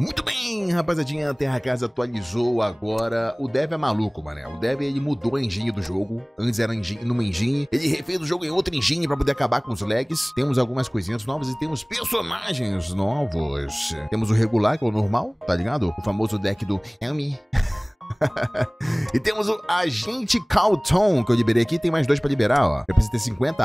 Muito bem, rapaziadinha, a Terra Casa atualizou agora. O Dev é maluco, mané. O Dev, ele mudou a engine do jogo. Antes era engine, numa engine. Ele refez o jogo em outra engine pra poder acabar com os lags. Temos algumas coisinhas novas e temos personagens novos. Temos o regular, que é o normal, tá ligado? O famoso deck do Elmi. e temos o Agente Calton, que eu liberei aqui. Tem mais dois pra liberar, ó. Eu preciso ter 50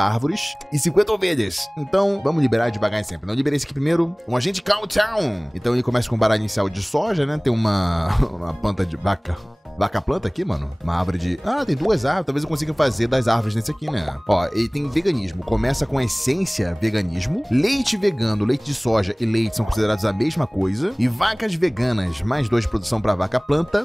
árvores e 50 ovelhas. Então, vamos liberar devagar sempre. Não liberei esse aqui primeiro. Um Agente Calton. Então ele começa com um baralho inicial de soja, né? Tem uma, uma planta de vaca Vaca planta aqui, mano? Uma árvore de... Ah, tem duas árvores. Talvez eu consiga fazer das árvores nesse aqui, né? Ó, ele tem veganismo. Começa com essência veganismo. Leite vegano, leite de soja e leite são considerados a mesma coisa. E vacas veganas, mais dois de produção para vaca planta,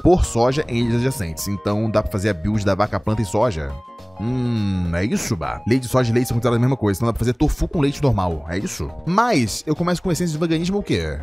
por soja em ilhas adjacentes. Então dá pra fazer a build da vaca planta e soja. Hum, é isso, bah. Leite, soja e leite são considerados a mesma coisa. Então dá pra fazer tofu com leite normal. É isso? Mas eu começo com essência de veganismo o quê?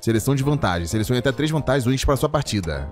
Seleção de vantagens. Selecione até três vantagens únicas para sua partida.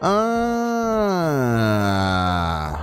Ah,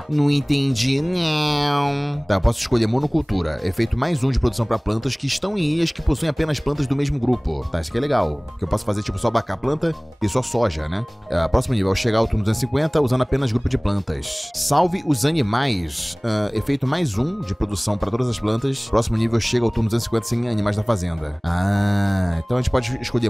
não entendi, não. Tá, eu posso escolher monocultura. Efeito mais um de produção para plantas que estão em ilhas que possuem apenas plantas do mesmo grupo. Tá, isso aqui é legal. Que eu posso fazer, tipo, só abacar planta e só soja, né? Uh, próximo nível, chegar ao turno 250 usando apenas grupo de plantas. Salve os animais. Efeito mais um de produção para todas as plantas. Próximo nível, chega ao turno 250 sem animais da fazenda. Ah, então a gente pode escolher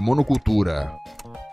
monocultura.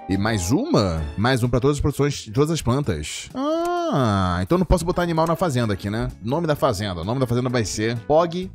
E mais uma? Mais um para todas as produções de todas as plantas. Ah, então não posso botar animal na fazenda aqui, né? Nome da fazenda. O nome da fazenda vai ser Pog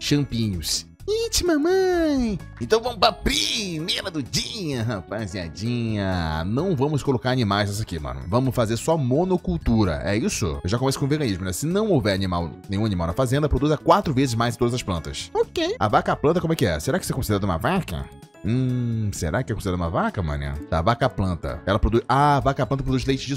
Champinhos. It, mamãe! Então vamos pra primeira do dia, rapaziadinha. Não vamos colocar animais nessa aqui, mano. Vamos fazer só monocultura, é isso? Eu já começo com o veganismo, né? Se não houver animal, nenhum animal na fazenda, produza quatro vezes mais todas as plantas. Ok. A vaca planta, como é que é? Será que isso é considerado uma vaca? Hum, será que é considerada uma vaca, mané? Tá, vaca planta. Ela produz. Ah, vaca planta produz leite de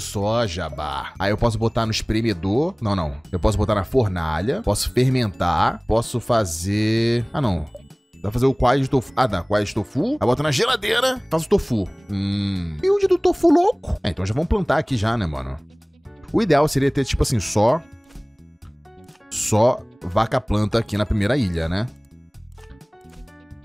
soja, bah. Aí eu posso botar no espremedor. Não, não. Eu posso botar na fornalha. Posso fermentar. Posso fazer. Ah, não. Dá pra fazer o quai de tofu. Ah, dá. Quai de tofu. Aí bota na geladeira. Faz o tofu. Hum. Build do tofu louco. É, então já vamos plantar aqui já, né, mano? O ideal seria ter, tipo assim, só. Só vaca planta aqui na primeira ilha, né?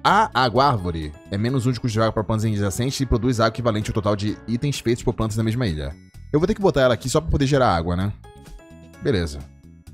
A água árvore é menos um de custo de água para plantas adjacentes e produz água equivalente ao total de itens feitos por plantas da mesma ilha. Eu vou ter que botar ela aqui só para poder gerar água, né? Beleza.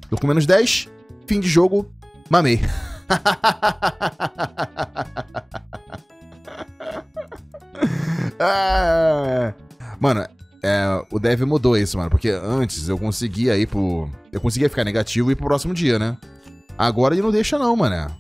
Tô com menos 10. Fim de jogo. Mamei. ah, mano, é, o dev mudou isso, mano. Porque antes eu conseguia ir pro. Eu conseguia ficar negativo e ir pro próximo dia, né? Agora ele não deixa, não, mano.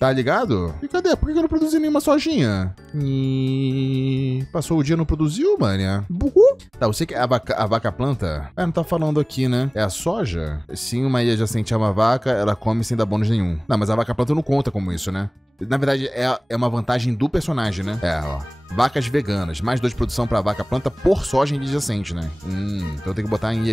Tá ligado? E cadê? Por que eu não produzi nenhuma sojinha? E... Passou o dia e não produziu, mano? Bugou? Tá, eu sei que a vaca, a vaca planta... É, não tá falando aqui, né? É a soja? Sim, uma ilha adjacente a uma vaca, ela come sem dar bônus nenhum. Não, mas a vaca planta não conta como isso, né? Na verdade, é, é uma vantagem do personagem, né? É, ó. Vacas veganas. Mais dois de produção pra vaca planta por soja em ilha adjacente, né? Hum, então eu tenho que botar em ilha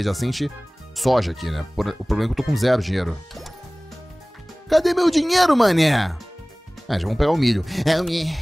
adjacente soja aqui, né? O problema é que eu tô com zero dinheiro. Cadê meu dinheiro, mané? Ah, já vamos pegar o milho. É o milho.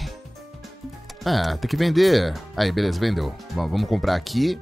Ah, tem que vender. Aí, beleza, vendeu. Vamos comprar aqui.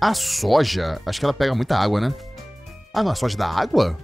A soja, acho que ela pega muita água, né? Ah, não, a soja da água?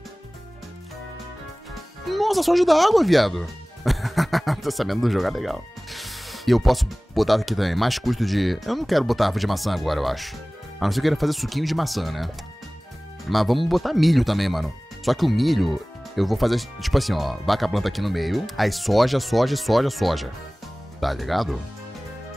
Nossa, a soja da água, viado. Tô sabendo jogar legal. E eu posso botar aqui também, mais custo de... Eu não quero botar árvore de maçã agora, eu acho. A não ser que eu queira fazer suquinho de maçã, né? Mas vamos botar milho também, mano. Só que o milho, eu vou fazer, tipo assim, ó, vaca planta aqui no meio, aí soja, soja, soja, soja. Tá ligado?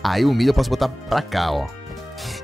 Aí o milho eu posso botar pra cá, ó.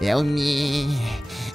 É o Mi,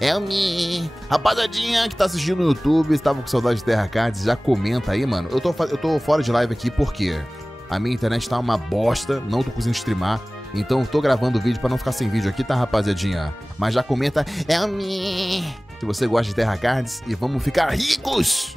é o Mi. Rapaziadinha que tá assistindo no YouTube, estava com saudade de Terra Cards, já comenta aí, mano. Eu tô, eu tô fora de live aqui porque a minha internet tá uma bosta, não tô conseguindo streamar. Então tô gravando o vídeo para não ficar sem vídeo aqui, tá, rapaziadinha? Mas já comenta, é o Mi. Se você gosta de Terra Cards e vamos ficar ricos!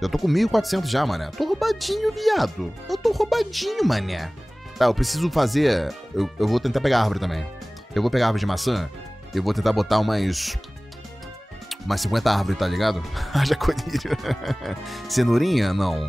Eu tô com 1.400 já, mané. Tô roubadinho, viado. Eu tô roubadinho, mané. Tá, eu preciso fazer... Eu, eu vou tentar pegar árvore também. Eu vou pegar árvore de maçã. Eu vou tentar botar umas... Umas 50 árvores, tá ligado? Haja colírio. Cenourinha? Não.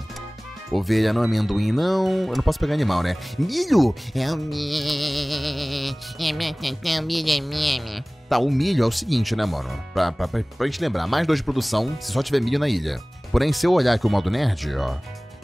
Ovelha não, amendoim não. Eu não posso pegar animal, né? Milho! É o milho. Tá, o milho é o seguinte, né, mano? Pra, pra, pra, pra gente lembrar, mais dois de produção se só tiver milho na ilha. Porém, se eu olhar aqui o modo nerd, ó,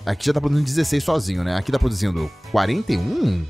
aqui já tá produzindo 16 sozinho, né? Aqui tá produzindo 41?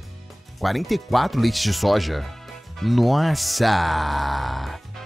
44 leites de soja. Nossa!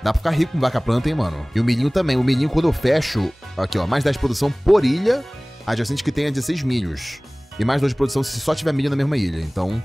Dá pra ficar rico com vaca planta, hein, mano? E o milhinho também. O milhinho, quando eu fecho, aqui, ó, mais 10 de produção por ilha, adjacente que tenha 16 milhos. E mais 2 de produção se só tiver milho na mesma ilha. Então,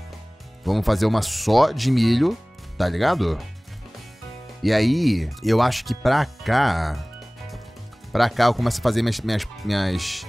vamos fazer uma só de milho, tá ligado? E aí, eu acho que pra cá... Pra cá eu começo a fazer minhas... minhas, minhas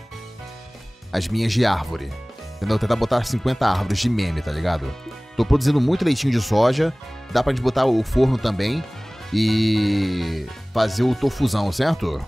as minhas de árvore. Entendeu? Tentar botar 50 árvores de meme, tá ligado? Tô produzindo muito leitinho de soja. Dá pra gente botar o forno também. E fazer o tofuzão, certo?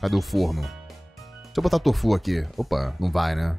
Cadê o forno? Deixa eu botar tofu aqui. Opa, não vai, né?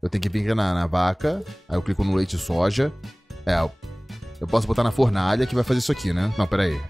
Eu tenho que vir na, na vaca. Aí eu clico no leite de soja. É, eu posso botar na fornalha que vai fazer isso aqui, né? Não, pera aí.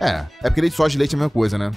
É, é porque leite de soja e leite é a mesma coisa, né?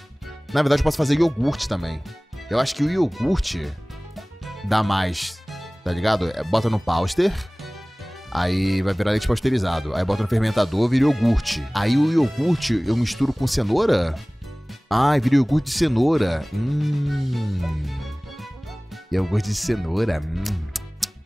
Na verdade, eu posso fazer iogurte também. Eu acho que o iogurte dá mais, tá ligado? É, bota no pauster, aí vai virar leite pasteurizado. Aí bota no fermentador, vira iogurte. Aí o iogurte eu misturo com cenoura. Ai, vira iogurte de cenoura. Hum. Iogurte de cenoura.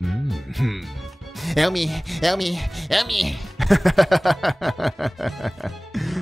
Hum. Hum. Elmi, Elmi, Elmi.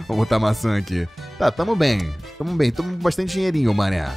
Vamos botar maçã aqui. Tá, tamo bem. Tamo bem. Tamo com bastante dinheirinho, mané.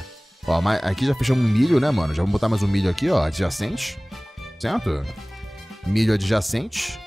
Ó, aqui já fechamos um milho, né, mano? Já vamos botar mais um milho aqui, ó, adjacente. Certo? Milho adjacente.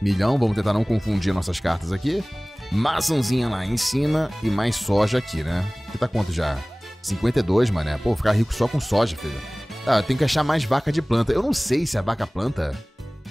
Milhão, vamos tentar não confundir nossas cartas aqui. Maçãzinha lá em cima e mais soja aqui, né? Que tá quanto já? 52, mané. Pô, ficar rico só com soja, filho. Ah, tem que achar mais vaca de planta. Eu não sei se a vaca planta,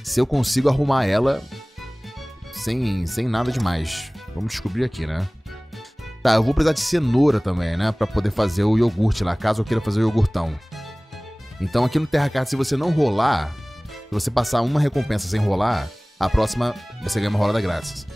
se eu consigo arrumar ela sem, sem nada demais. Vamos descobrir aqui, né? Tá, eu vou precisar de cenoura também, né? Pra poder fazer o iogurte lá, caso eu queira fazer o iogurtão. Então aqui no Terra Carta, se você não rolar, se você passar uma recompensa sem rolar, a próxima você ganha uma rolada grátis.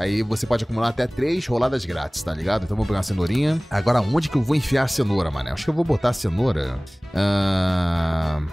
Aí você pode acumular até três roladas grátis, tá ligado? Então vou pegar uma cenourinha. Agora, onde que eu vou enfiar a cenoura, mané? Acho que eu vou botar a cenoura. Uh...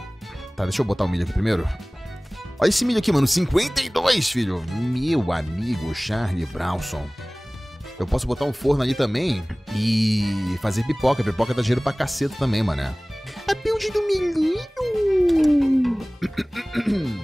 Tá, deixa eu botar o milho aqui primeiro. Olha esse milho aqui, mano. 52, filho. Meu amigo Charlie Brownson. Eu posso botar um forno ali também e fazer pipoca. Pipoca dá dinheiro pra caceta também, mané. A build do milhinho.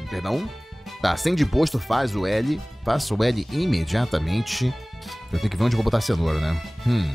Perdão. Tá, sem de posto, faz o L. Faça o L imediatamente. Eu tenho que ver onde eu vou botar a cenoura, né? Hum.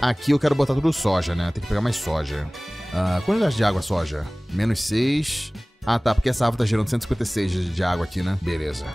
Aqui eu quero botar tudo soja, né? Tem que pegar mais soja. Uh, quantidade de água soja? Menos 6. Ah, tá, porque essa árvore tá gerando 156 de, de água aqui, né? Beleza.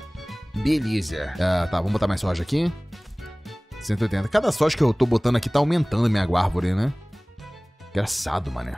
Beleza. Uh, tá, vamos botar mais soja aqui. 180. Cada soja que eu tô botando aqui tá aumentando a minha árvore, né? Engraçado, mané.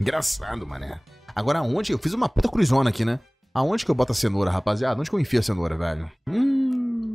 Engraçado, mané. Agora aonde? Eu fiz uma puta cruzona aqui, né? Aonde que eu boto a cenoura, rapaziada? Onde que eu enfio a cenoura, velho? Hum.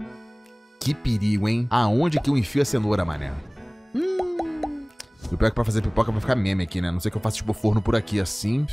Que perigo, hein? Aonde que eu enfio a cenoura, mané? Hum. O pior é que pra fazer pipoca vai ficar meme aqui, né? Não sei que eu faço tipo forno por aqui assim.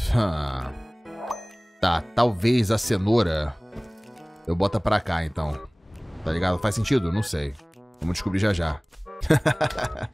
Tá, talvez a cenoura eu bota pra cá, então. Tá ligado? Faz sentido? Não sei. Vamos descobrir já já.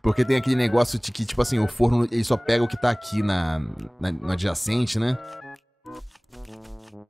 Porque tem aquele negócio de que, tipo assim, o forno ele só pega o que tá aqui na, na no adjacente, né?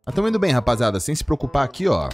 Mas tamo indo bem, rapaziada. Sem se preocupar aqui, ó.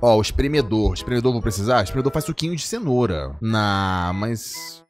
Ó, o espremedor. O espremedor vou precisar? O espremedor faz suquinho de cenoura. Nah, mas...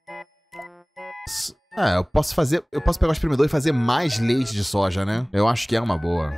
É, eu posso fazer... Eu posso pegar o espremedor e fazer mais leite de soja, né? Eu acho que é uma boa.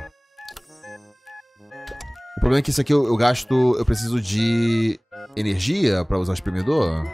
O problema é que isso aqui eu, eu gasto... Eu preciso de energia pra usar o espremedor.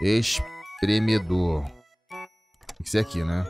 Espremedor. Tem que ser aqui, né?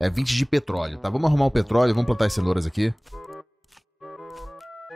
É 20 de petróleo, tá? Vamos arrumar o petróleo, vamos plantar as cenouras aqui.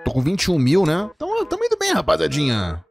Tô com 21 mil, né? Então, tamo indo bem, rapazadinha.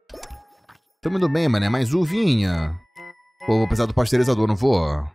Tamo indo bem, mané. Mais uvinha. Pô, vou precisar do pasteurizador, não vou?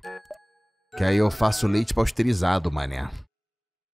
Que aí eu faço leite pasteurizado, mané.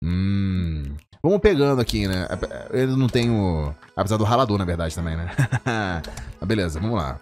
Hum. Vamos pegando aqui, né? Eu não tenho... Apesar do ralador, na verdade, também, né? Mas beleza, vamos lá.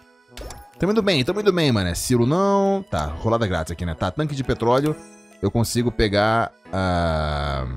Tamo indo bem, tamo indo bem, mano. Silo não. Tá, rolada grátis aqui, né? Tá, tanque de petróleo. Eu consigo pegar a...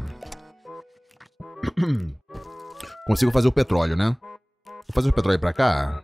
consigo fazer o petróleo, né? Vou fazer o petróleo pra cá.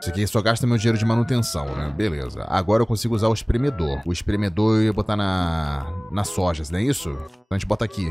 Isso aqui só gasta meu dinheiro de manutenção, né? Beleza. Agora eu consigo usar o espremedor. O espremedor eu ia botar na, na sojas, não é isso? Então a gente bota aqui.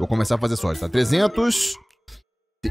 Vou começar a fazer soja, tá? 300.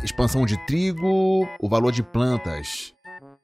Expansão de trigo. O valor de plantas.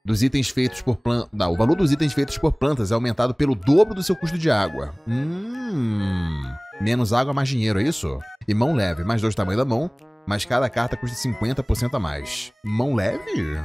Dos itens feitos por plantas. Não, o valor dos itens feitos por plantas é aumentado pelo dobro do seu custo de água. Hum. Menos água, mais dinheiro, é isso? E mão leve, mais dois tamanho da mão, mas cada carta custa 50% a mais. Mão leve?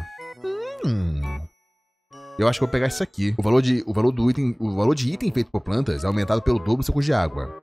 Hum. Eu acho que vou pegar isso aqui. O valor de, o valor do item, o valor de item feito por plantas é aumentado pelo dobro do seu custo de água.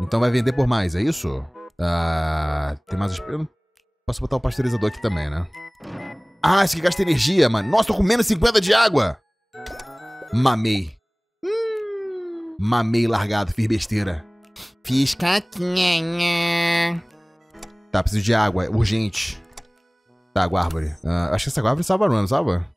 Então vai vender por mais, é isso? Ah, tem mais... Eu posso botar o pasteurizador aqui também, né? Ah, esse aqui gasta energia, mano. Nossa, tô com menos 50 de água. Mamei. Hum. Mamei largado, fiz besteira. Fiz caquinha. Tá, preciso de água, é urgente. Tá, água árvore. Uh, acho que essa árvore salva não, salva?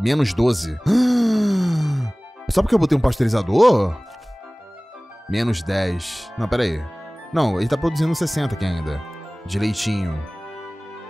Menos 12. Só porque eu botei um pasteurizador? Menos 10. Não, pera aí. Não, ele tá produzindo 60 aqui ainda. De leitinho.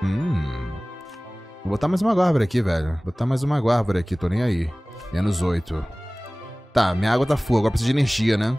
Hum. Vou botar mais uma árvore aqui, velho. Vou botar mais uma árvore aqui, tô nem aí. Menos 8. Tá, minha água tá full, agora preciso de energia, né?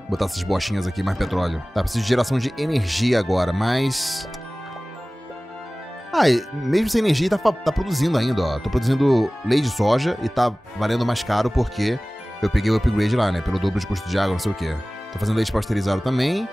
Vou botar essas bochinhas aqui, mais petróleo. Tá, preciso de geração de energia agora, mas... Ah, mesmo sem energia, tá, tá produzindo ainda, ó. Tô produzindo leite de soja e tá valendo mais caro porque eu peguei o upgrade lá, né? Pelo dobro de custo de água, não sei o quê. Tô fazendo leite pasteurizado também.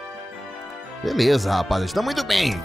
Beleza, rapaz. Está muito bem.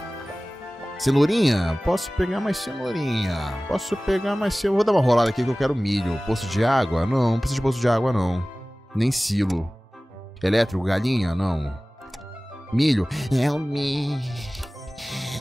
Cenourinha? Posso pegar mais cenourinha. Posso pegar mais cenourinha. Vou dar uma rolada aqui que eu quero milho. Poço de água? Não, não precisa de poço de água, não. Nem silo. Elétrico, galinha? Não. Milho? É o milho.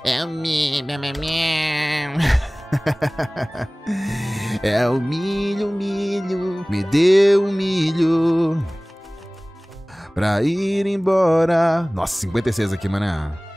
É o milho. é o milho, milho. Me deu o milho. Pra ir embora. Nossa, 56 aqui, mané.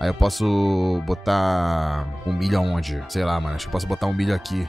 Aí eu posso botar um milho aonde? Sei lá, mano. Acho que eu posso botar um milho aqui.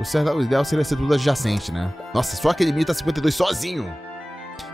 O, certo, o ideal seria ser tudo adjacente, né? Nossa, só aquele milho tá 52 sozinho.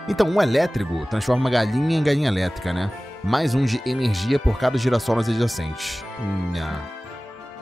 Então, um elétrico transforma galinha em galinha elétrica, né? Mais um de energia por cada girassol nas adjacentes. Nha.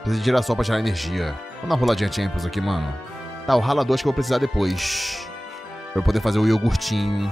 Precisa de girassol pra gerar energia. Vamos dar uma roladinha Champions aqui, mano. Tá, o ralador acho que eu vou precisar depois. Pra eu poder fazer o iogurtinho.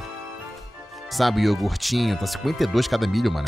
Sabe, o iogurtinho. Tá 52 cada milho, mano.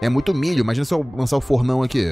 É muito milho. Imagina se eu lançar o fornão aqui.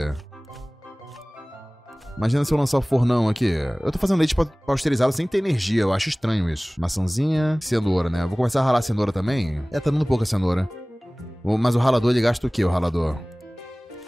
Imagina se eu lançar o fornão aqui. Eu tô fazendo leite pasteurizado sem ter energia. Eu acho estranho isso. Maçãzinha, cenoura, né? vou começar a ralar cenoura também. É, tá dando pouca cenoura. Mas o ralador, ele gasta o que, o ralador?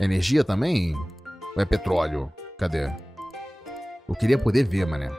Energia também? Ou é petróleo? Cadê? Eu queria poder ver, mané.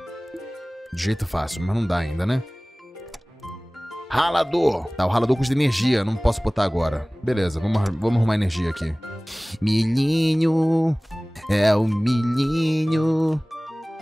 De jeito fácil, mas não dá ainda, né? Ralador. Tá, o ralador custa energia, não posso botar agora. Beleza, vamos, vamos arrumar energia aqui. Milhinho, é o milhinho,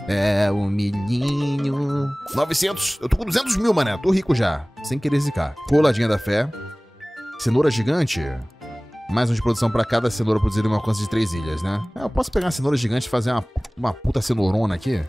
é o milhinho. 900, eu tô com 200 mil, mané, tô rico já, sem querer zicar. Coladinha da fé. Cenoura gigante. Mais um de produção pra cada cenoura produzida em um alcance de três ilhas, né? É, eu posso pegar a cenoura gigante e fazer uma, uma puta cenourona aqui?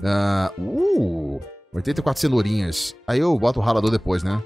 Uh, uh, 84 cenourinhas. Aí eu boto o ralador depois, né?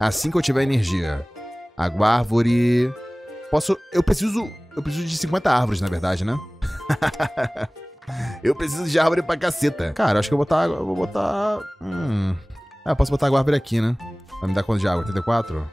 Assim que eu tiver energia. Água, árvore... Posso... Eu preciso... Eu preciso de 50 árvores, na verdade, né? eu preciso de árvore pra caceta. Cara, acho que eu vou botar... Eu vou botar... Hum... Ah, eu posso botar água árvore aqui, né? Vai me dar quanto de água? 84?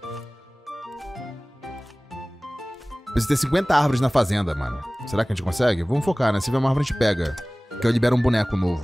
Preciso ter 50 árvores na fazenda, mano. Será que a gente consegue? Vamos focar, né? Se vier uma árvore, a gente pega. Que eu libero um boneco novo.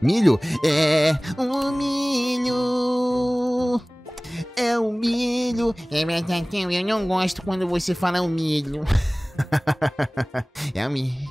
Milho? É o milho. É o milho. É eu não gosto quando você fala o milho. é o milho.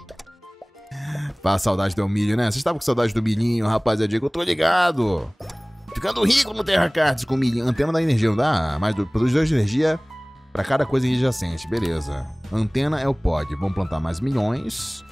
Faz saudade do milho, né? Vocês estavam com saudade do milhinho, rapaziada. Eu tô ligado. Ficando rico no Terra Cards com milhinho. Antena da energia, não dá? Mais produz dois de energia para cada coisa adjacente. Beleza. Antena é o pod. Vamos plantar mais milhões.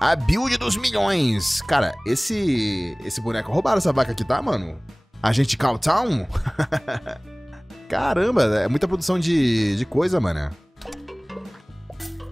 A build dos milhões. Cara, esse esse boneco... Roubaram essa vaca aqui, tá, mano? Agente Cowtown? Caramba, é muita produção de, de coisa, mano.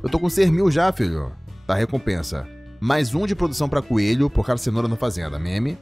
Eu tô com 6 mil já, filho. Tá, recompensa. Mais um de produção para coelho por cada cenoura na fazenda. Meme.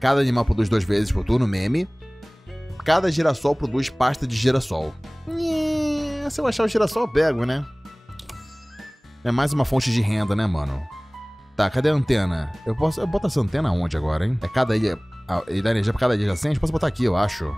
Cada animal produz duas vezes por turno. Meme. Cada girassol produz pasta de girassol. Se eu achar o girassol, eu pego, né? É mais uma fonte de renda, né, mano? Tá, cadê a antena? Eu posso. Eu boto essa antena onde agora, hein? É cada ilha. Ele dá energia pra cada ilha adjacente? Posso botar aqui, eu acho.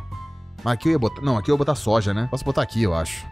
Mas aqui eu ia botar. Não, aqui eu ia botar soja, né? Posso botar aqui, eu acho.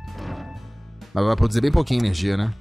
Mas vai produzir bem pouquinho energia, né?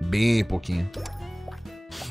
Bem pouquinho.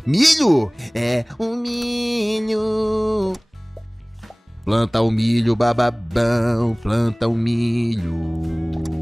Milho! É o milho. Planta o milho, bababão. Planta o milho.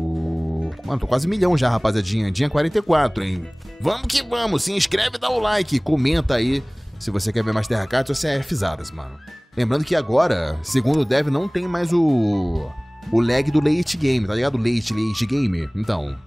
Mano, tô quase milhão já, rapaziadinha. Dia 44, hein? Vamos que vamos. Se inscreve, dá o like. Comenta aí se você quer ver mais Terra Cards ou CFzadas, mano. Lembrando que agora, segundo o Dev, não tem mais o o lag do late game, tá ligado? Late, late game. Então,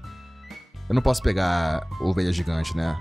eu não posso pegar ovelha gigante, né?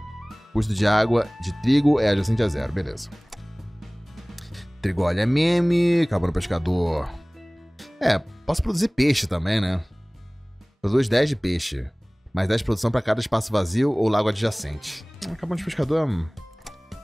Custo de água de trigo é adjacente a zero, beleza. Trigolha é meme, carbono pescador. É, posso produzir peixe também, né? Produz 10 de peixe. Mais 10 de produção para cada espaço vazio ou lago adjacente. Ah, carbono de pescador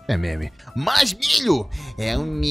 é meme. Mais milho! É um mi.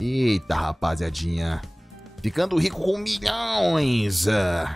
Eita, rapaziadinha. Ficando rico com milhões. Uh,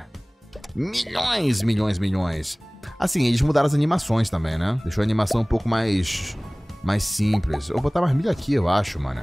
milhões, milhões, milhões. Assim, eles mudaram as animações também, né? Deixou a animação um pouco mais mais simples. Eu vou botar mais milho aqui, eu acho, mano.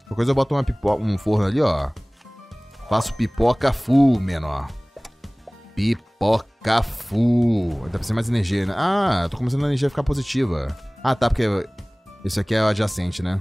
Qualquer coisa eu boto uma pipoca, um forno ali, ó. Faço pipoca full, menor. Pipoca full. Deve ser mais energia, né? Ah, tô começando a energia a ficar positiva. Ah, tá, porque isso aqui é o adjacente, né?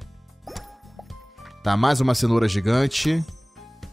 Tá, mais uma cenoura gigante.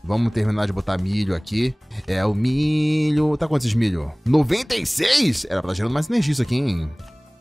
Vamos terminar de botar milho aqui. É o milho. Tá quantos milho? 96? Era pra estar tá gerando mais energia isso aqui, hein?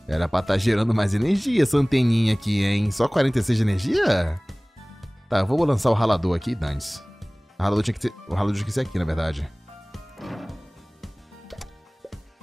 Era pra estar tá gerando mais energia essa anteninha aqui, hein? Só 46 de energia? Tá, eu vou lançar o ralador aqui, Dantes. O ralador tinha que. O ralador tinha que ser aqui, na verdade.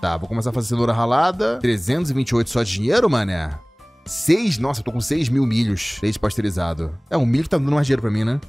Tá, vou começar a fazer cenoura ralada. 328 só de dinheiro, mané? 6? Nossa, eu tô com 6 mil milhos. Leite pasteurizado. É, um milho que tá dando mais dinheiro pra mim, né?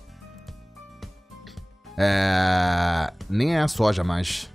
É... Nem é a soja mais.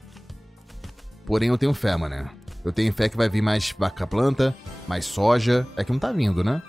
Porém, eu tenho fé, mano. Eu tenho fé que vai vir mais vaca planta, mais soja. É que não tá vindo, né?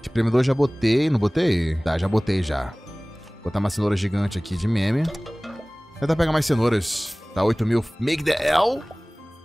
Espremedor já botei, não botei? Tá, já botei já. Botar uma cenoura gigante aqui de meme. Tentar pegar mais cenouras. Tá, 8 mil. Make the L.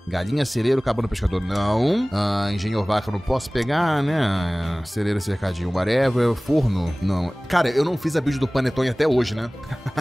Galinha, celeiro, cabana, pescador, não. Ah, vaca, não posso pegar, né? Celeiro, cercadinho, whatever. Forno, não. Cara, eu não fiz a build do Panetone até hoje, né?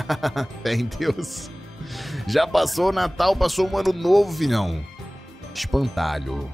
Fé em Deus. Já passou o Natal, passou um ano novo, filhão. Espantalho.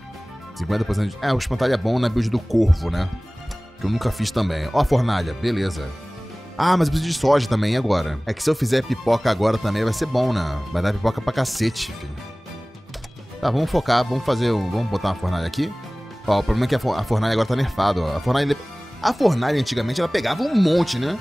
50% de... É, o espantalho é bom na build do corvo, né? Que eu nunca fiz também. Ó a fornalha, beleza. Ah, mas eu preciso de soja também, agora? É que se eu fizer pipoca agora também vai ser bom, né? Vai dar pipoca pra cacete, filho. Tá, vamos focar, vamos fazer, vamos botar uma fornalha aqui. Ó, o problema é que a, fornalha agora tá nerfada, ó. A fornalha, a fornalha antigamente ela pegava um monte, né?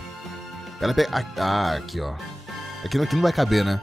Ela pe... Ah, aqui, ó. Aqui não, aqui não vai caber, né?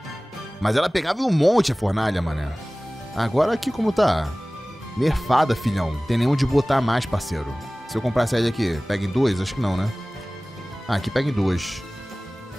Mas ela pegava um monte a fornalha, mané. Agora aqui como tá? Nerfada, filhão. Tem nenhum de botar mais, parceiro. Se eu comprar essa aqui, pega em duas? Acho que não, né? Ah, aqui pega em duas.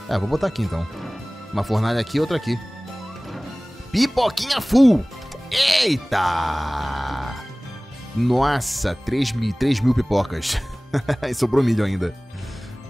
É, vou botar aqui então. Uma fornalha aqui e outra aqui. Pipoquinha full! Eita! Nossa, 3 mil, 3 mil pipocas. e sobrou milho ainda.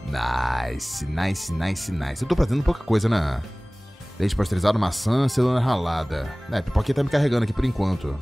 Nice, nice, nice, nice. Eu tô fazendo pouca coisa, né? Leite pasteurizado, maçã, cenoura ralada. É, pipoquinha tá me carregando aqui por enquanto.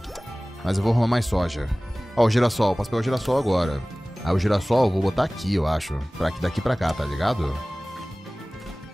Mas eu vou arrumar mais soja. Ó, o girassol. Posso pegar o girassol agora. Aí o girassol eu vou botar aqui, eu acho. Pra aqui, daqui pra cá, tá ligado?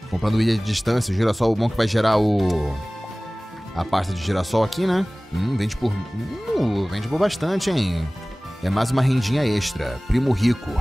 Comprando ilha de distância, o girassol o bom que vai gerar o... A pasta de girassol aqui, né? Hum, vende por. Uh, vende por bastante, hein? É mais uma rendinha extra. Primo rico.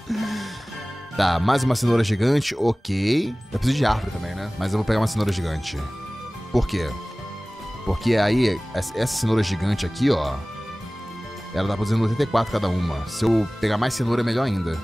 tá, mais uma cenoura gigante, ok. Eu preciso de árvore também, né? Mas eu vou pegar uma cenoura gigante. Por quê? Porque aí, essa cenoura gigante aqui, ó. Ela tá produzindo 84 cada uma. Se eu pegar mais cenoura, é melhor ainda.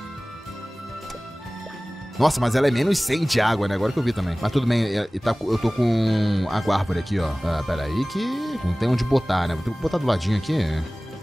Nossa, mas ela é menos 100 de água, né? Agora que eu vi também. Mas tudo bem, tá, eu tô com a árvore aqui, ó. Ah, pera aí que não tem onde botar, né? Vou botar do ladinho aqui.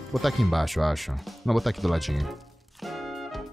Vou botar aqui embaixo, eu acho. Não, vou botar aqui do ladinho.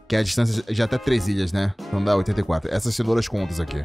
Que é a distância de até 3 ilhas, né? Então dá 84. Essas cenouras contam aqui.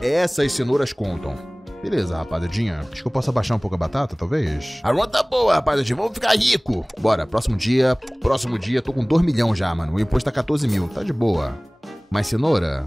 Essas cenouras contam. Beleza, rapaziadinha. Acho que eu posso abaixar um pouco a batata, talvez. A run tá boa, rapaziadinha. Vamos ficar rico. Bora, próximo dia. Próximo dia. Tô com 2 milhões já, mano. O imposto tá 14 mil. Tá de boa. Mais cenoura?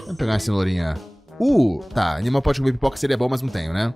Vamos pegar uma cenourinha. Uh, tá. Animal pode comer pipoca seria bom, mas não tenho, né?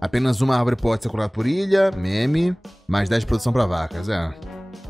Apenas uma árvore pode ser colocada por ilha. Meme. Mais 10 de produção pra vacas, é.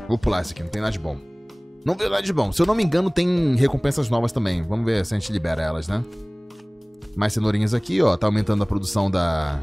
Vou pular isso aqui, não tem nada de bom. Não veio nada de bom. Se eu não me engano, tem recompensas novas também. Vamos ver se a gente libera elas, né? Mais cenourinhas aqui, ó. Tá aumentando a produção da...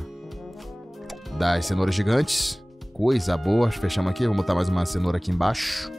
Das cenouras gigantes. Coisa boa. Fechamos aqui. Vamos botar mais uma cenoura aqui embaixo.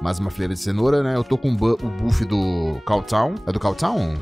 Mais uma fileira de cenoura, né? Eu tô com o buff do Cowtown. É do Cowtown?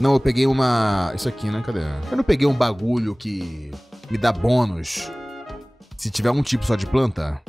Não, eu peguei uma... Isso aqui, né? Cadê? Eu não peguei um bagulho que me dá bônus se tiver um tipo só de planta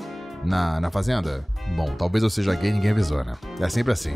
na, na fazenda. Bom, talvez eu seja gay e ninguém avisou, né? É sempre assim.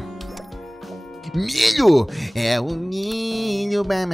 Milho! É o milho, bam.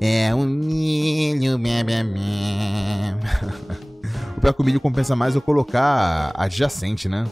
É o milho, bam. o pior que o milho compensa mais eu colocar adjacente, né?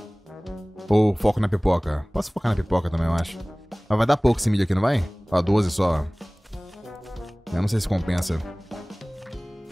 Ou foco na pipoca. Posso focar na pipoca também, eu acho. Mas vai dar pouco esse milho aqui, não vai? Ó, 12 só. Eu não sei se compensa.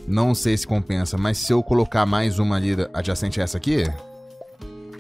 Não sei se compensa, mas se eu colocar mais uma ali adjacente a essa aqui,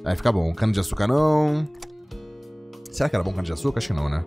aí fica bom. Cana de açúcar não. Será que era bom cana de açúcar? Acho que não, né?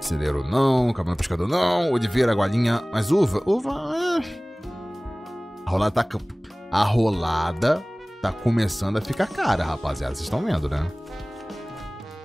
Celeiro não, cabelo pescador não, oliveira, gualinha, mas uva, uva... É... A rolada tá... A rolada tá começando a ficar cara, rapaziada. Vocês estão vendo, né?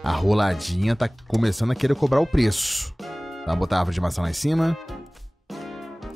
A roladinha tá começando a querer cobrar o preço. Tá, botar a árvore de maçã lá em cima.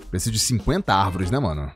Preciso de 50 árvores, né, mano?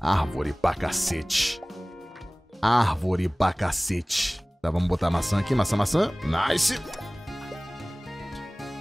Árvore pra cacete. Árvore pra cacete. Tá, vamos botar maçã aqui. Maçã, maçã. Nice.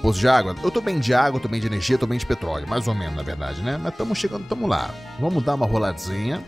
Poço de água. Eu tô bem de água, tô bem de energia, tô bem de petróleo. Mais ou menos, na verdade, né? Mas estamos chegando, estamos lá. Vamos dar uma roladinha.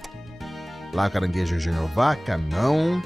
Lá, caranguejo engenho vaca, não.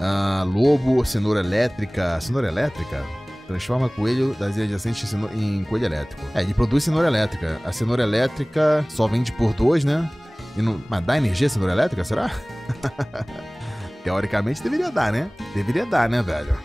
Ah, lobo, cenoura elétrica. Cenoura elétrica? Transforma coelho das adjacentes em coelho elétrico. É, ele produz cenoura elétrica. A cenoura elétrica só vende por dois, né? E não... Mas dá energia a cenoura elétrica, será? Teoricamente deveria dar, né? Deveria dar, né, velho?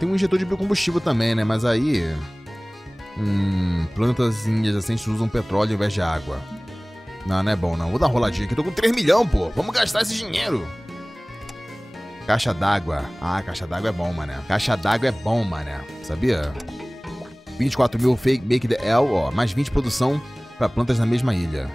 Tem um injetor de biocombustível também, né? Mas aí. Hum, plantas adjacentes usam petróleo ao invés de água. Não, não é bom, não. Vou dar uma roladinha aqui. Tô com 3 milhões, pô. Vamos gastar esse dinheiro. Caixa d'água. Ah, caixa d'água é bom, mané. Caixa d'água é bom, mané. Sabia? 24 mil fake make the L, ó. Mais 20 produção para plantas na mesma ilha.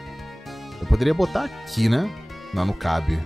Eu poderia botar aqui, né? Não, não cabe.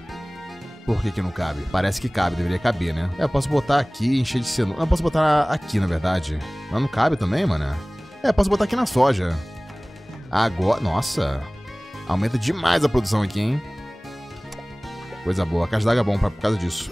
Por que que não cabe? Parece que cabe, deveria caber, né? É, eu posso botar aqui, encher de cenoura. Eu posso botar aqui, na verdade. Mas não cabe também, mano. É, posso botar aqui na soja. Agora... Nossa. Aumenta demais a produção aqui, hein? Coisa boa. A caixa d'água é bom por causa disso.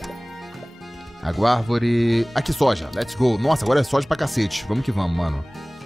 Água, árvore. Aqui, soja. Let's go. Nossa, agora é soja pra cacete. Vamos que vamos, mano.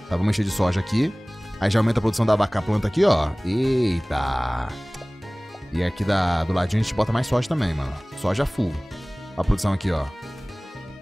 Tá, vamos encher de soja aqui. Aí já aumenta a produção da vaca planta aqui, ó. Eita. E aqui da, do ladinho a gente bota mais soja também, mano. Soja full. A produção aqui, ó.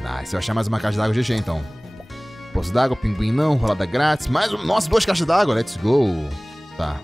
Ah, se eu achar mais uma caixa d'água, GG, então. Poço d'água, pinguim não, rolada grátis. Mais um... Nossa, duas caixas d'água. Let's go. Tá.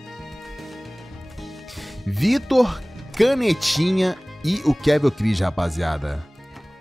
Vitor, Canetinha e o Kevin Cris, rapaziada.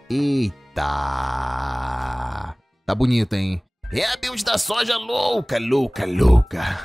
Eita! Tá bonito, hein? É a build da soja louca, louca, louca.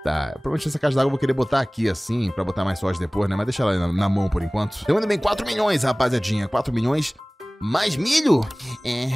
tá, provavelmente essa caixa d'água eu vou querer botar aqui, assim, pra botar mais soja depois, né? Mas deixa ela na, na mão por enquanto. Então ainda bem 4 milhões, rapaziadinha. 4 milhões. Mais milho? É...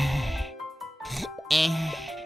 É...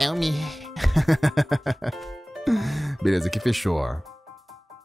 É o milho. Beleza, aqui fechou, ó.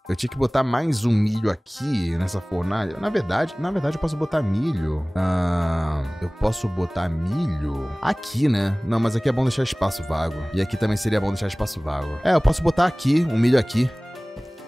Eu tinha que botar mais um milho aqui nessa fornalha. Na verdade, na verdade eu posso botar milho. Ah, eu posso botar milho aqui, né? Não, mas aqui é bom deixar espaço vago. E aqui também seria bom deixar espaço vago. É, eu posso botar aqui, um milho aqui.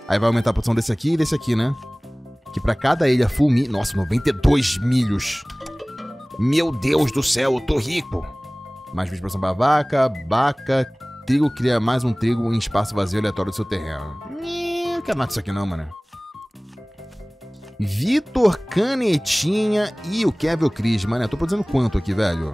Aí vai aumentar a produção desse aqui e desse aqui, né? Que pra cada ilha full milho... Nossa, 92 milhos. Meu Deus do céu, eu tô rico. Mais 20 produção pra vaca, vaca, trigo cria mais um trigo em espaço vazio aleatório do seu terreno quero nada disso aqui não, mano. Vitor Canetinha e o Kevin Cris, mano. Eu tô produzindo quanto aqui, velho?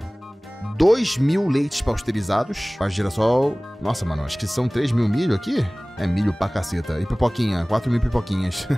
2 mil leites pasteurizados. Faz girassol. Nossa, mano, acho que são 3 mil milho aqui. É milho pra caceta. E pipoquinha, 4 mil pipoquinhas.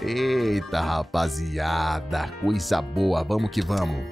Eita, rapaziada. Coisa boa. Vamos que vamos.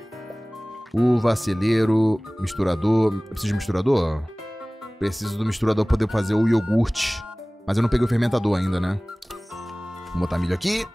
Uva, celeiro, misturador. Eu preciso de misturador? Preciso do misturador pra poder fazer o iogurte. Mas eu não peguei o fermentador ainda, né? Vou botar milho aqui.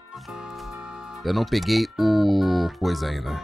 Eu não peguei o... coisa ainda.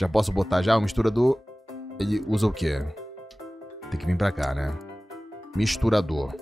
Já posso botar já o misturador. Ele usa o quê? Tem que vir pra cá, né? Misturador.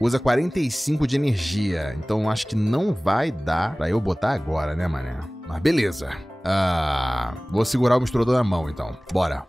Usa 45 de energia. Então acho que não vai dar pra eu botar agora, né, mané? Mas beleza. Ah, vou segurar o misturador na mão, então. Bora.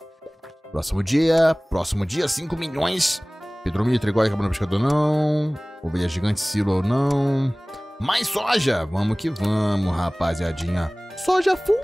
Próximo dia, próximo dia, 5 milhões. Pedromilho, trigói, cabana pescador, não. Ovelha gigante, silo, não. Mais soja! Vamos que vamos, rapaziadinha. Soja full.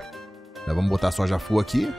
Já vamos botar soja full aqui.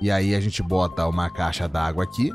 E aí a gente bota uma caixa d'água aqui.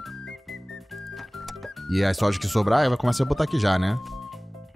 E as sojas que sobrar, vai começar a botar aqui já, né?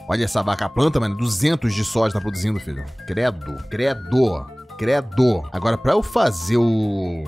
Olha essa vaca planta, mano. 200 de soja tá produzindo, filho. Credo, credo, credo. Agora, pra eu fazer o,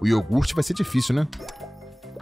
o iogurte vai ser difícil, né?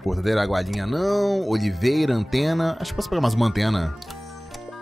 Cortadeira aguadinha não. Oliveira, antena. Acho que posso pegar mais uma antena.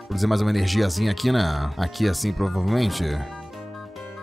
Produzir mais uma energiazinha aqui, né? Aqui assim, provavelmente.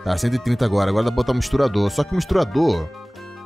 Tá, 130 agora. Agora dá pra botar um misturador. Só que o misturador...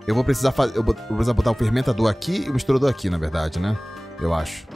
Eu vou precisar fazer... Eu vou precisar botar o fermentador aqui e o misturador aqui, na verdade, né? Eu acho.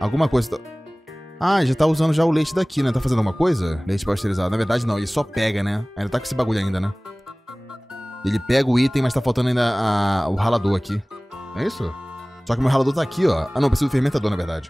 Alguma coisa... Ah, já tá usando já o leite daqui, né? Tá fazendo alguma coisa? Leite pasteurizado. Na verdade, não. Ele só pega, né? Ainda tá com esse bagulho ainda, né? Ele pega o item, mas tá faltando ainda a... o ralador aqui. É isso? Só que meu ralador tá aqui, ó. Ah, não. Preciso do fermentador, na verdade.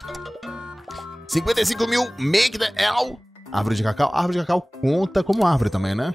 55 mil. Make the L. Árvore de cacau. Árvore de cacau conta como árvore também, né?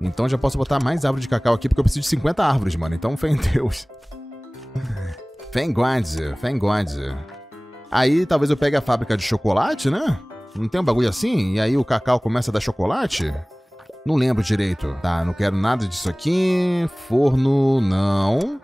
Então já posso botar mais árvore de cacau aqui, porque eu preciso de 50 árvores, mano. Então, fé em Deus. Fenguadze, Fenguadze. Aí talvez eu pegue a fábrica de chocolate, né? Não tem um bagulho assim? E aí o cacau começa a dar chocolate? Não lembro direito. Tá, não quero nada disso aqui. Forno, não.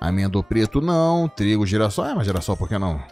Amêndoa preto, não. Trigo, girassol. É, mas girassol, por que não?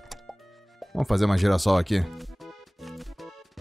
Vamos fazer uma girassol aqui.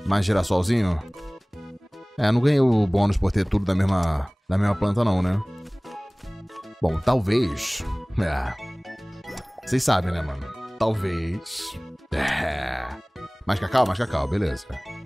Mais girassolzinho. É, não ganhei o bônus por ter tudo da mesma, da mesma planta não, né? Bom, talvez... É. Vocês sabem, né, mano? Talvez... É. Mais cacau? Mais cacau, beleza.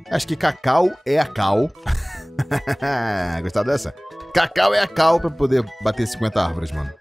Acho que cacau é a cal. Gostaram dessa? Cacau é a cal pra poder bater 50 árvores, mano.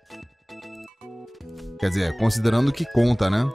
Quer dizer, considerando que conta, né?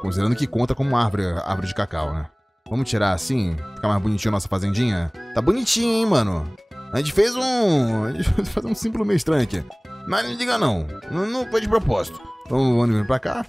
Considerando que conta como árvore, árvore de cacau, né? Vamos tirar assim? Ficar mais bonitinho a nossa fazendinha? Tá bonitinho, hein, mano? A gente fez um... A gente fez um símbolo meio estranho aqui. Mas não diga não. Não, não foi de propósito. Vamos, vamos vir pra cá.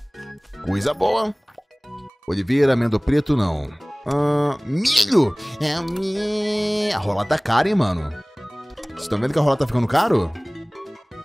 Coisa boa. Oliveira, amendo preto, não. Ah, milho! É milho. A rola tá cara, hein, mano? Vocês estão vendo que a rola tá ficando caro?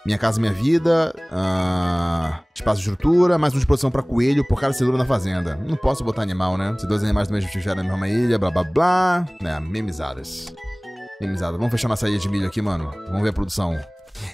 Minha Casa Minha Vida, uh, Espaço de Estrutura, mais um de produção para coelho por cada cenoura na fazenda. Não posso botar animal, né? Se dois animais do mesmo tipo na mesma ilha, blá blá blá. Né, memizadas. Memizadas. Vamos fechar nossa ilha de milho aqui, mano. Vamos ver a produção.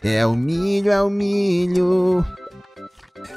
É o milho, é o milho.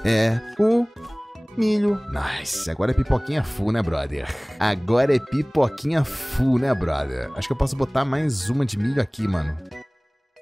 É o milho. Nice. Agora é pipoquinha full, né, brother? Agora é pipoquinha full, né, brother? Acho que eu posso botar mais uma de milho aqui, mano.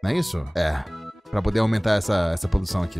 Não é isso? É. Pra poder aumentar essa, essa produção aqui.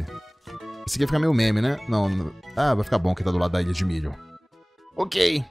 Esse aqui vai ficar meio meme, né? Não, não, Ah, vai ficar bom que tá do lado da ilha de milho. Ok.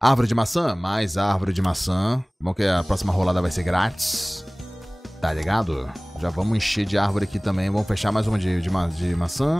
Árvore de maçã? Mais árvore de maçã. Bom que a próxima rolada vai ser grátis. Tá ligado? Já vamos encher de árvore aqui também. Vamos fechar mais uma de, de, ma de maçã.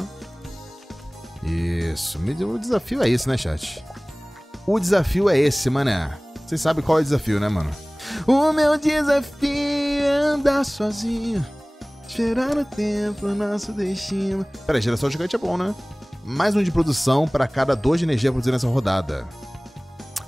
Isso. O desafio é esse, né, chat? O desafio é esse, mané. Vocês sabem qual é o desafio, né, mano? O meu desafio é andar sozinho. Esperar o tempo, nosso destino. Pera, geração gigante é bom, né? Mais um de produção para cada dois de energia produzida nessa rodada.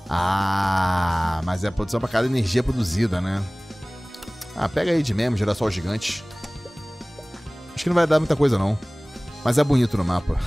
Ah, mas é a produção para cada energia produzida, né? Ah, pega aí de mesmo, girassol gigante. Acho que não vai dar muita coisa, não. Mas é bonito no mapa.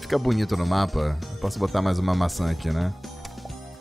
Fica bonito no mapa. posso botar mais uma maçã aqui, né?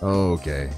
Ok.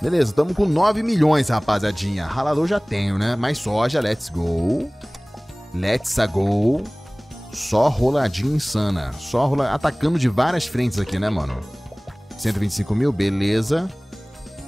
Beleza, estamos com 9 milhões, rapaziadinha. Ralador já tenho, né? Mais soja, let's go. Let's go. Só roladinha insana. Só rola... atacando de várias frentes aqui, né, mano? 125 mil, beleza.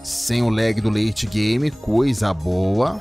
Sem o lag do late game, coisa boa.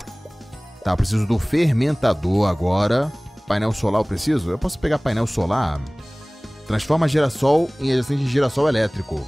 Tá, preciso do fermentador agora. Painel solar eu preciso? Eu posso pegar painel solar? Transforma girassol em adjacente de girassol elétrico.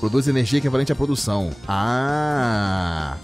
Produz energia equivalente à produção. Ah!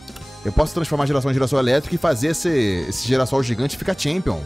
Eu posso transformar geração em geração elétrica e fazer esse, esse girassol gigante ficar champion.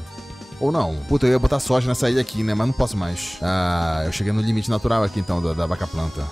Ou não. Puta, eu ia botar soja nessa ilha aqui, né? Mas não posso mais. Ah, eu cheguei no limite natural aqui, então, da, da vaca planta.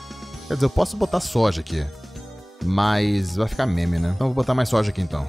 Quer dizer, eu posso botar soja aqui. Mas vai ficar meme, né? Então vou botar mais soja aqui, então.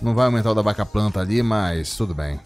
Não vai aumentar o da vaca planta ali, mas tudo bem.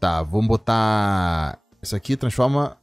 Tá, vamos botar... Isso aqui transforma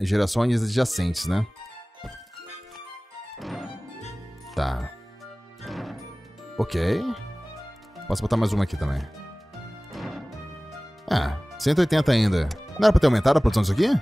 gerações adjacentes, né? Tá. Ok. Posso botar mais uma aqui também. Ah, 180 ainda. Não era pra ter aumentado a produção disso aqui?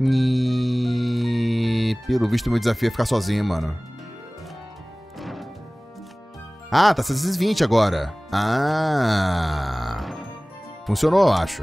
E... Pelo visto, meu desafio é ficar sozinho, mano. Ah, tá 720 agora. Ah. Funcionou, eu acho.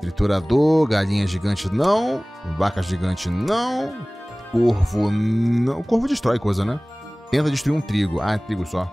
Triturador, galinha gigante não. Vaca gigante não. Corvo não. O corvo destrói coisa, né? Tenta destruir um trigo. Ah, é trigo só.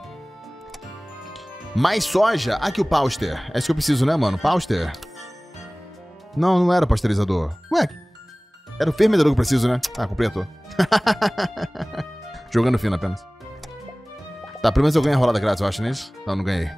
Mais soja. Aqui o Pauster. É isso que eu preciso, né, mano? Pauster. Não, não era pasteurizador. Ué, era o fermentador que eu preciso, né? Ah, completou. Jogando fino apenas. Tá, pelo menos eu ganhei a rolada grátis, eu acho, nisso. É não, não ganhei.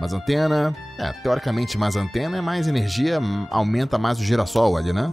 Mais antena. É, teoricamente mais antena é mais energia, aumenta mais o girassol ali, né?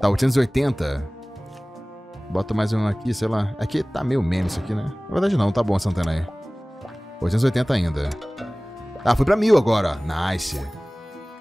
Tá, 880. Bota mais um aqui, sei lá. Aqui tá meio meme isso aqui, né? Na verdade não, tá bom essa antena aí. 880 ainda. Ah, foi pra mil agora. Nice.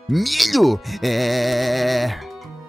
Milho! É...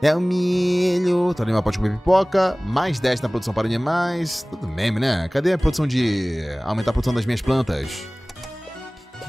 É o milho. Todo animal pode comer pipoca. Mais 10 na produção para animais. Tudo meme, né? Cadê a produção de... Aumentar a produção das minhas plantas?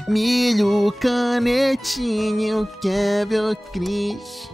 Milho, canetinho, Kevin, Cris.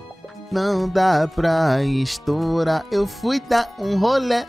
Não dá pra estourar. Eu fui dar um rolé.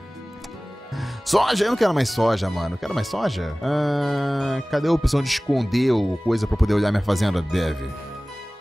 soja? Eu não quero mais soja, mano. Eu quero mais soja? Ah, cadê a opção de esconder coisa pra poder olhar minha fazenda? Deve.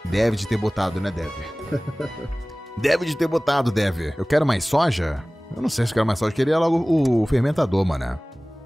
Deve de ter botado, né, Deve? Deve de ter botado, Deve. Eu quero mais soja? Eu não sei se eu quero mais soja. Eu queria logo o fermentador, mano.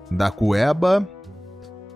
Da cueba.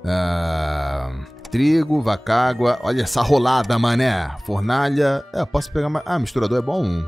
Uh, trigo, vacágua. Olha essa rolada, mané. Fornalha. É, posso pegar mais. Ah, misturador é bom.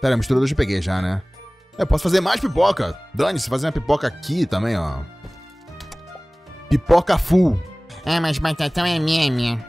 Pera, misturador eu já peguei já, né? Eu posso fazer mais pipoca. Dane-se, fazer uma pipoca aqui também, ó. Pipoca full. Ah, mas batatão é meme.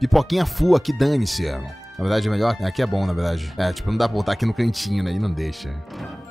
Pipoquinha full aqui, dane-se. Na verdade, é melhor. Aqui é bom, na verdade. É, tipo, não dá pra botar aqui no cantinho, né? E não deixa.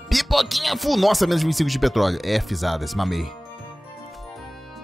Pipoquinha full. Nossa, menos 25 de petróleo. É, fisada, esse mamei.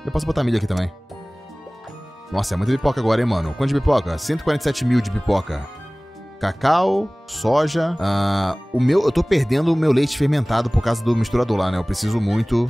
Eu posso botar milho aqui também. Nossa, é muita pipoca agora, hein, mano? Quanto de pipoca? 147 mil de pipoca. Cacau, soja. Uh, o meu, eu tô perdendo o meu leite fermentado por causa do misturador lá, né? Eu preciso muito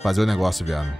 fazer o negócio, viado.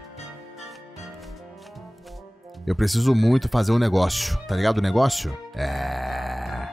Eu preciso muito fazer um negócio. Tá ligado o negócio? É.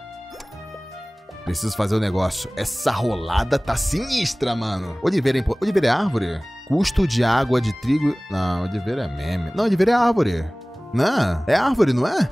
Preciso fazer o negócio. Essa rolada tá sinistra, mano. Oliveira, é Oliveira é árvore? Custo de água de trigo. Não, Oliveira é meme. Não, Oliveira é árvore. Não, é árvore, não é?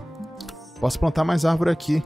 Posso plantar mais árvore aqui.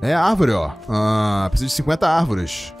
É árvore, ó. Ah, preciso de 50 árvores.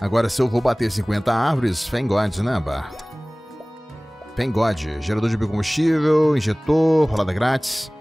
Agora, se eu vou bater 50 árvores, God, né, bar? God, gerador de biocombustível, injetor, rolada grátis.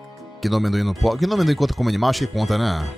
Que nome amendoim não pode. Que nome amendoim conta como animal? Acho que conta, né?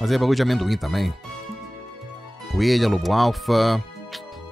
É bagulho de amendoim também. Coelha, lobo alfa.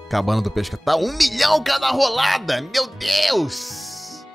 Cabana do pesca. Tá um milhão cada rolada! Meu Deus!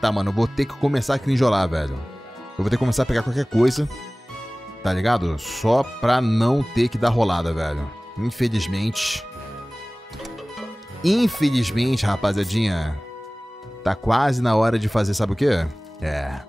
Tá, mano, eu vou ter que começar a crinjolar, velho. Eu vou ter que começar a pegar qualquer coisa. Tá ligado? Só pra não ter que dar rolada, velho. Infelizmente. Infelizmente, rapaziadinha. Tá quase na hora de fazer, sabe o quê? É.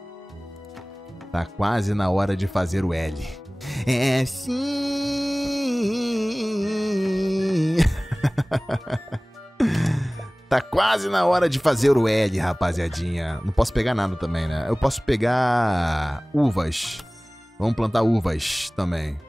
Tá quase na hora de fazer o L. É sim. tá quase na hora de fazer o L, rapaziadinha. Não posso pegar nada também, né? Eu posso pegar uvas. Vamos plantar uvas também.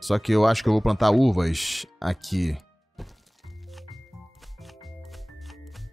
Só que eu acho que eu vou plantar uvas aqui.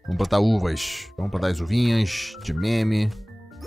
Vamos plantar uvas. Vamos plantar as uvinhas de meme.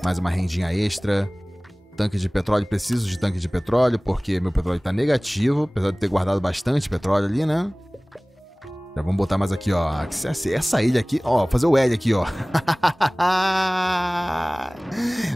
Mais uma rendinha extra. Tanque de petróleo. Preciso de tanque de petróleo porque meu petróleo tá negativo. Apesar de ter guardado bastante petróleo ali, né? Já vamos botar mais aqui, ó. Essa ilha aqui, ó. Fazer o L aqui, ó.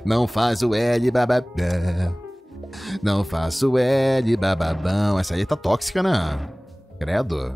Não faz o L, bababá. Não faço L, bababão. Essa aí tá tóxica, né? Credo.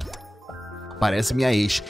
Parece minha ex.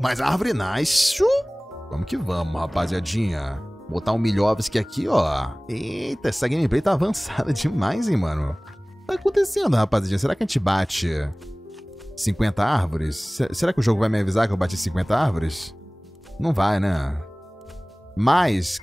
Mas a árvore nice. Vamos que vamos, rapaziadinha. Botar um Milhovski aqui, ó. Eita, essa gameplay tá avançada demais, hein, mano. Tá acontecendo, rapaziadinha? Será que a gente bate 50 árvores? Será que o jogo vai me avisar que eu bati 50 árvores? Não vai, né? Mas,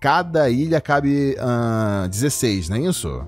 cada ilha cabe uh, 16, não é isso?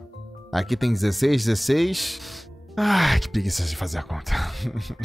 Aqui tem 16, 16. Ai, que preguiça de fazer a conta.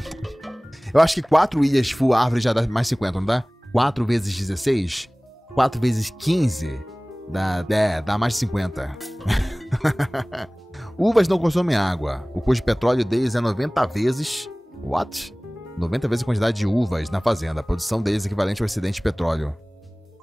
Eu acho que 4 ilhas full árvore já dá mais 50, não dá? 4 vezes 16? 4 vezes 15? Dá, é, dá mais de 50. Uvas não consomem água. O custo de petróleo deles é 90 vezes. What? 90 vezes a quantidade de uvas na fazenda. A produção deles é equivalente ao excedente de petróleo.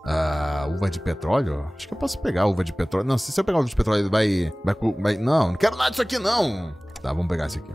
Uh, uva de petróleo? Acho que eu posso pegar uva de petróleo. Não, se eu pegar uva de petróleo, vai, vai, vai. Não, não quero nada disso aqui, não. Tá, vamos pegar esse aqui.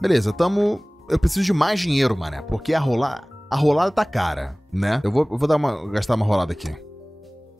Beleza, tamo. Eu preciso de mais dinheiro, mané. Porque a rolar. A rolada tá cara, né? Eu vou, eu vou dar uma, gastar uma rolada aqui.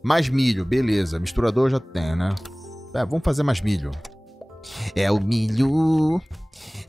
Mais milho, beleza. Misturador já tem, né? É, vamos fazer mais milho. É o milho.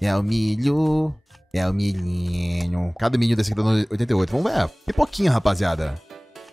É o milho. É o milhinho. Cada milho desse aqui tá 88. Vamos ver. Pipoquinha, rapaziada.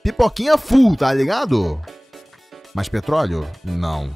Pipoquinha full, tá ligado? Mais petróleo? Não.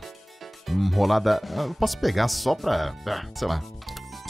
Hum, rolada. Eu posso pegar só pra. Ah, sei lá.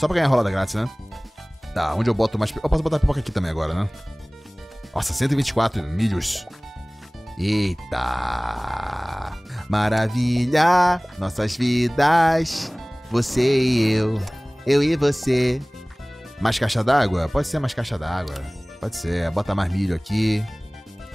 Só pra ganhar rolada grátis, né? Tá, onde eu boto mais. Eu posso botar pipoca aqui também agora, né? Nossa, 124 milhos. Eita! Maravilha! Nossas vidas! Você e eu. Eu e você. Mais caixa d'água? Pode ser mais caixa d'água. Pode ser. Bota mais milho aqui.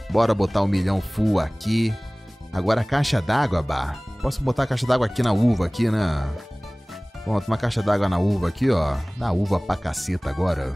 Bora botar um milhão full aqui. Agora caixa d'água, bah. Posso botar a caixa d'água aqui na uva, aqui, né? Pronto, uma caixa d'água na uva aqui, ó. Na uva pra caceta agora.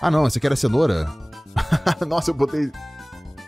Ah, não, esse aqui era cenoura. Nossa, eu botei...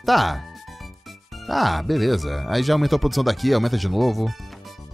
Tá. Ah, beleza. Aí já aumentou a produção daqui, aumenta de novo.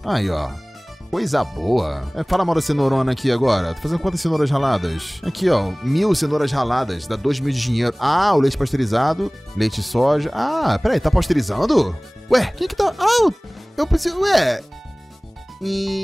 Aí, ó. Coisa boa. É, fala mal da cenourona aqui agora. Tô fazendo quantas cenouras raladas? Aqui, ó. Mil cenouras raladas. Dá dois mil de dinheiro. Ah, o leite pasteurizado. Leite soja. Ah, peraí. Tá pasteurizando? Ué, quem que tá... Ah, eu preciso... Ué... E...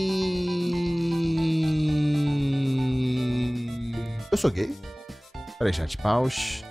Eu sou gay? Peraí, chat. Paus...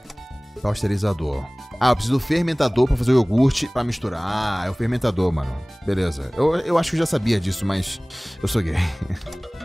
Pasteurizador. Ah, eu preciso do fermentador pra fazer o iogurte pra misturar. Ah, é o fermentador, mano. Beleza. Eu, eu acho que eu já sabia disso, mas eu sou gay.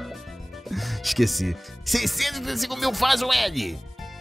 Esqueci. 635 mil faz o L.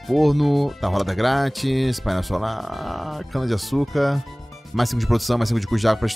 Forno, tá rolada grátis, painel solar, cana de açúcar, mais 5 de produção, mais 5 de custo de água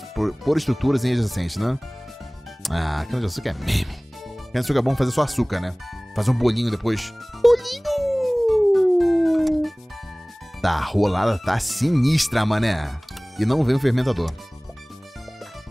por estruturas em adjacentes, né? Ah, cana de açúcar é meme. Cana de açúcar é bom fazer só açúcar, né? Fazer um bolinho depois. Bolinho! Tá, rolada tá sinistra, mané. E não vem o fermentador.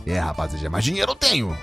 É, rapaziada, mais dinheiro eu tenho.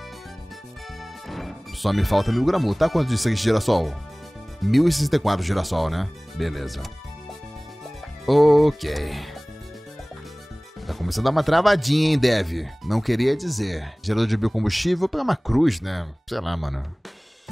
Só me falta mil gramu. Tá quanto disso aqui de girassol? 1064 girassol, né? Beleza. Ok. Tá começando a dar uma travadinha, hein, Dev? Não queria dizer. Gerador de biocombustível, vou pegar uma cruz, né? Sei lá, mano.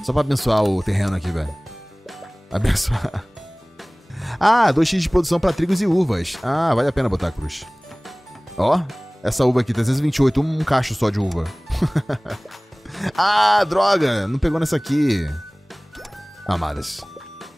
Só pra abençoar o terreno aqui, velho. Abençoar. Ah, 2x de produção para trigos e uvas. Ah, vale a pena botar a cruz. Ó, essa uva aqui, 328, um cacho só de uva. ah, droga, não pegou nessa aqui. Amadas.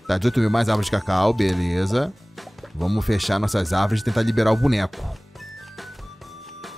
Tá, 18 mil mais árvores de cacau, beleza. Vamos fechar nossas árvores e tentar liberar o boneco.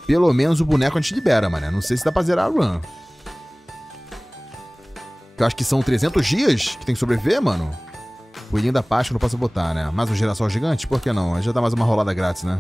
Pelo menos o boneco a gente libera, mano. Não sei se dá pra zerar a run. Eu acho que são 300 dias que tem que sobreviver, mano. Coelhinho da Páscoa não posso botar, né? Mais um girassol gigante? Por que não? Já dá mais uma rolada grátis, né?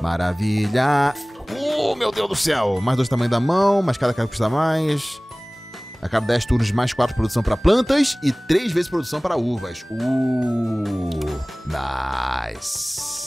Maravilha! Oh, meu Deus do céu! Mais dois tamanhos da mão, mas cada cara custa mais. A cada 10 turnos, mais 4 produção para plantas e 3 vezes produção para uvas. Uh! Nice!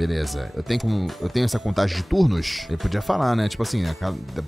Beleza. Eu tenho, como, eu tenho essa contagem de turnos. Ele podia falar, né? Tipo assim,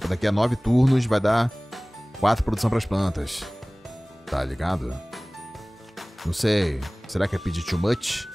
daqui a 9 turnos vai dar 4 produção para as plantas. Tá ligado? Não sei. Será que é pedir too much?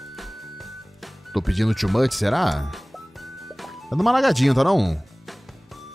Tô pedindo too much, será? Tá dando uma lagadinha, tá não?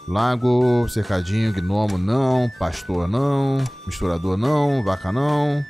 Lago, cercadinho, gnomo não, pastor não, misturador não, vaca não.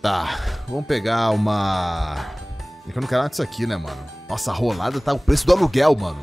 Tá, vamos pegar uma... É que eu não quero nada disso aqui, né, mano? Nossa, a rolada tá o preço do aluguel, mano.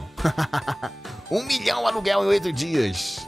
um milhão aluguel em oito dias.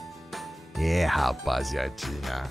É, rapaziadinha.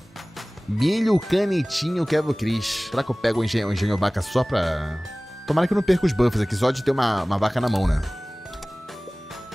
Milho, canetinho, Kevo Cris. Será que eu pego o engenho, o engenho vaca só pra... Tomara que eu não perca os buffs aqui, só de ter uma, uma vaca na mão, né?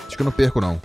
Acho que eu não perco, não.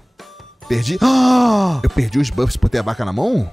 Perdi? Ah! Eu perdi os buffs por ter a vaca na mão?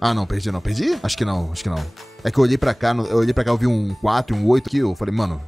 Ah, não, perdi não. Perdi? Acho que não, acho que não. É que eu olhei pra cá, eu olhei pra cá, eu vi um 4 e um 8 aqui, eu falei, mano,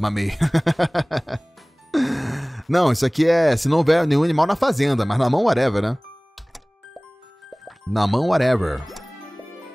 mamei. não, isso aqui é se não houver nenhum animal na fazenda, mas na mão, whatever, né? Na mão, whatever.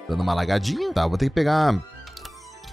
Dando uma lagadinha. Tá, vou ter que pegar...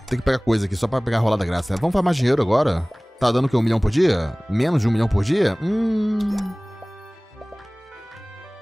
Tem que pegar coisa aqui só pra pegar a rolada graça. Né? Vamos farmar dinheiro agora. Tá dando o que? Um milhão por dia? Menos de um milhão por dia? Hum...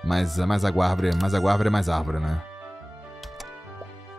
Mais, mais água árvore, mais água árvore é mais árvore, né?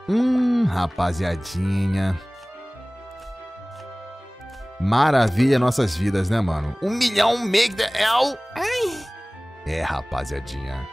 Hum, rapaziadinha. Maravilha nossas vidas, né, mano? Um milhão make the hell. Ai. É, rapaziadinha.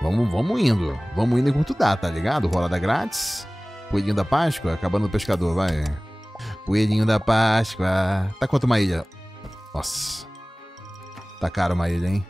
Vamos, vamos indo. Vamos indo enquanto dá, tá ligado? Rolada grátis. Coelhinho da Páscoa, acabando o pescador, vai. Coelhinho da Páscoa. Tá quanto uma ilha? Nossa. Tá caro uma ilha, hein?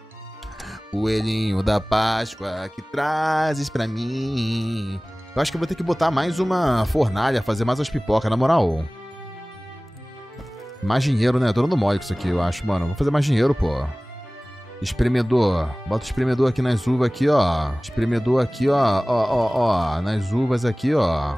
Coelhinho da Páscoa que trazes pra mim. Eu acho que eu vou ter que botar mais uma fornalha, fazer mais as pipocas, na moral. Mais dinheiro, né? tô dando mole com isso aqui, eu acho, mano. Vou fazer mais dinheiro, pô. Espremedor. Bota o espremedor aqui nas uvas aqui, ó. Espremedor aqui, ó. Ó, ó, ó. Nas uvas aqui, ó.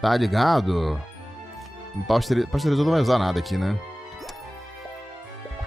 Tá ligado? Pasteurizador não vai usar nada aqui, né?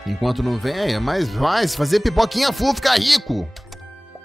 Enquanto não vem, mas vai, se fazer pipoquinha full, ficar rico.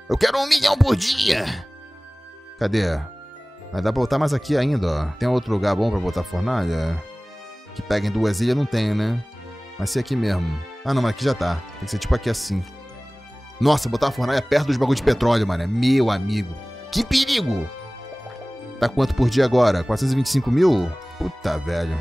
Eu quero um milhão por dia. Cadê? Mas dá pra botar mais aqui ainda, ó. Tem outro lugar bom pra botar fornalha? Que pega em duas ilhas, não tem, né? Mas se aqui mesmo. Ah, não, mas aqui já tá. Tem que ser tipo aqui assim. Nossa, botar a fornalha perto dos bagulho de petróleo, mano. Meu amigo. Que perigo! Tá quanto por dia agora? 425 mil? Puta, velho.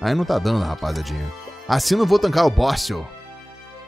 Aí não tá dando, rapaziadinha. Assim não vou tancar o Bócio.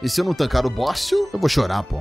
E se eu não tancar o Bócio, eu vou chorar, pô.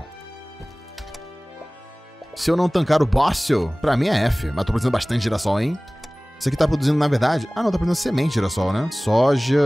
Se eu não tancar o Bócio, pra mim é F. Mas tô produzindo bastante girassol, hein? Isso aqui tá produzindo, na verdade... Ah, não, tá produzindo semente de girassol, né? Soja,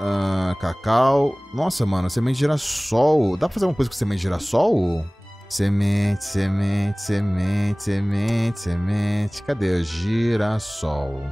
uh, cacau... Nossa, mano, semente de girassol. Dá pra fazer alguma coisa com semente de girassol? Semente, semente, semente, semente, semente. Cadê? Girassol.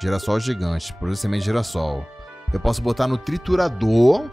Girassol gigante. Produz semente de girassol. Eu posso botar no triturador.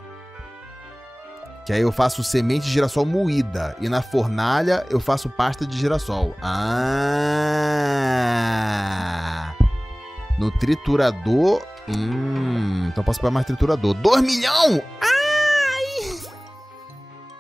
Que aí eu faço semente de girassol moída. E na fornalha eu faço pasta de girassol. Ah! No triturador. Hum, então posso pegar mais triturador. 2 milhão! Ai!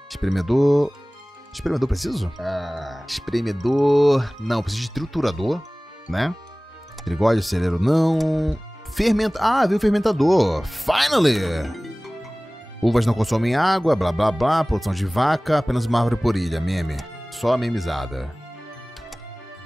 Espremedor. Espremedor preciso? Ah. Espremedor. Não, preciso de triturador, né? Trigólio, celeiro não. Fermenta... Ah, viu o fermentador. Finally! Uvas não consomem água, blá blá blá, produção de vaca, apenas uma árvore por ilha, meme. Só a memizada.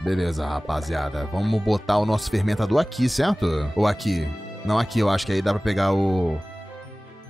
Beleza, rapaziada. Vamos botar o nosso fermentador aqui, certo? Ou aqui? Não, aqui, eu acho que aí dá pra pegar o...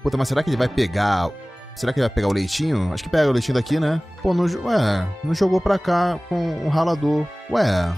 Puta, mas será que ele vai pegar... Será que ele vai pegar o leitinho? Acho que pega o leitinho daqui, né? Pô, não... Ué, não jogou pra cá com o ralador. Ué,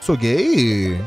sou gay?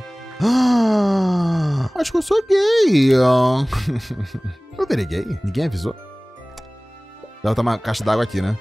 Ah, acho que eu sou gay. eu virei gay? Ninguém avisou? Dá botar uma caixa d'água aqui, né?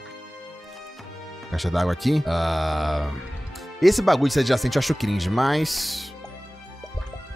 Caixa d'água aqui. Uh, esse bagulho de ser adjacente eu acho cringe, mas...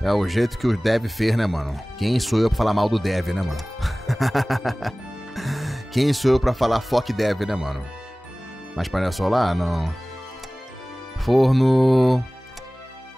É o jeito que o Dev fez, né, mano? Quem sou eu pra falar mal do Dev, né, mano? Quem sou eu pra falar fuck Dev, né, mano? Mais painel solar? Não. Forno...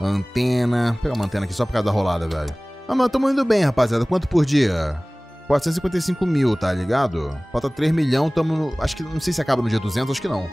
Antena. Vou pegar uma antena aqui só por causa da rolada, velho. Ah, mas tamo indo bem, rapaziada. Quanto por dia? 455 mil, tá ligado? Falta 3 milhões, tamo. Acho que... Não sei se acaba no dia 200, acho que não.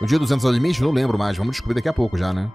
No dia 200 é o limite? Não lembro mais. Vamos descobrir daqui a pouco já, né?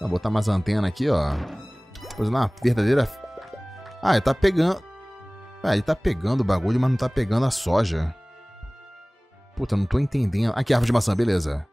Vou botar mais antena aqui, ó. Pois uma verdadeira... Ah, ele tá pegando... Ah, ele tá pegando o bagulho, mas não tá pegando a soja. Puta, não tô entendendo. Aqui, árvore de maçã, beleza.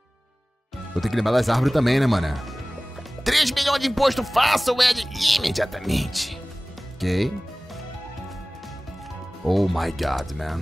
Vou ter que lembrar das árvores também, né, mano? 3 milhões de imposto, faça o Ed imediatamente. Ok. Oh my god, man.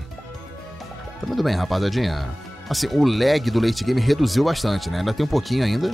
Tá muito bem, rapaziadinha. Assim, o lag do late game reduziu bastante, né? Ainda tem um pouquinho ainda.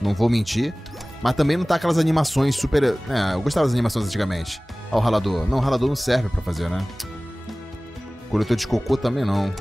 Não vou mentir. Mas também não tá aquelas animações super... É, eu gostava das animações antigamente. Olha o ralador. Não, o ralador não serve pra fazer, né? Coletor de cocô também não.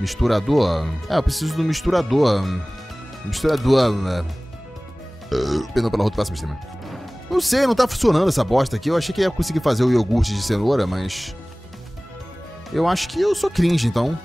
Misturador? É, eu preciso do misturador. Misturador... É. Perdão pela rota, cima. Não sei, não tá funcionando essa bosta aqui. Eu achei que ia conseguir fazer o iogurte de cenoura, mas... Eu acho que eu sou cringe, então.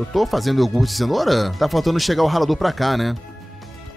Eu tô fazendo iogurte de cenoura? Tá faltando chegar o ralador pra cá, né?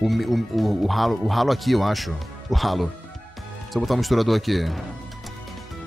O, o, o, o, ralo, o ralo aqui, eu acho. O ralo. Se eu botar um misturador aqui.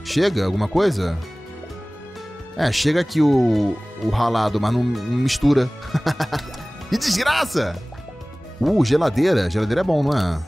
Chega? Alguma coisa? É, chega aqui o, o ralado, mas não, não mistura. que desgraça! Uh, geladeira. Geladeira é bom, não é?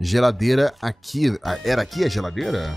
Geladeira aqui. Ah, era aqui a geladeira?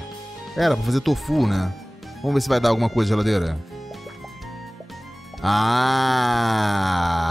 Era pra fazer tofu, né? Vamos ver se vai dar alguma coisa geladeira. Ah!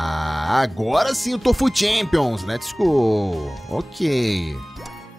Agora sim o Tofu Champions. Let's go. Ok.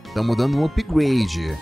Estamos dando um upgrade.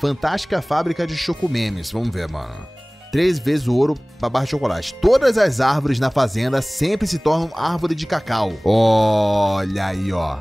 Fantástica fábrica de chocomemes. Vamos ver, mano. Três vezes o ouro pra barra de chocolate. Todas as árvores na fazenda sempre se tornam árvore de cacau. Olha aí, ó.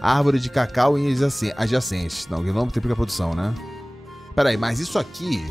Árvore de cacau em adjacentes. Não, não triplica a produção, né? Pera aí, mas isso aqui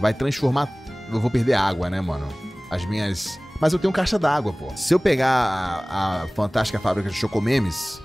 vai transformar... Eu vou perder água, né, mano? As minhas... Mas eu tenho caixa d'água, pô. Se eu pegar a, a fantástica fábrica de chocomemes,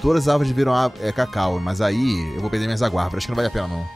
todas as árvores viram é, cacau, mas aí eu vou perder minhas aguárvoras. Acho que não vale a pena, não.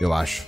Eu acho.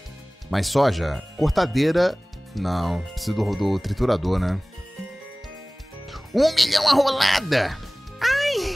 Mas soja, cortadeira... Não, preciso do, do triturador, né? Um milhão a rolada!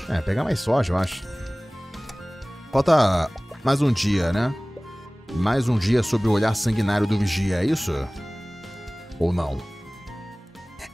É, pegar mais soja, eu acho. Falta mais um dia, né? Mais um dia sob o olhar sanguinário do vigia, é isso? Ou não?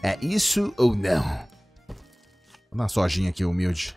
É isso ou não? Dar sojinha aqui, humilde.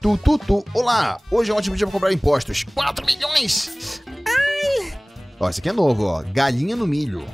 Tu, tu, tu. Olá! Hoje é um ótimo dia pra comprar impostos. 4 milhões! Ai! Ó, esse aqui é novo, ó. Galinha no milho.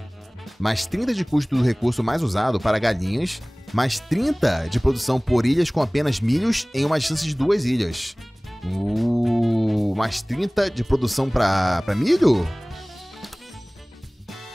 Mais 30 de custo do recurso mais usado para galinhas mais 30 de produção por ilhas com apenas milhos em uma distância de duas ilhas. Uh, mais 30 de produção para milho?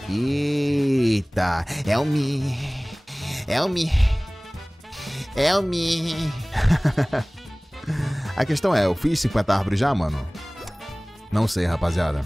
Eita, é o mi. É o mi. É o mi. A questão é, eu fiz 50 árvores já, mano? Não sei, rapaziada.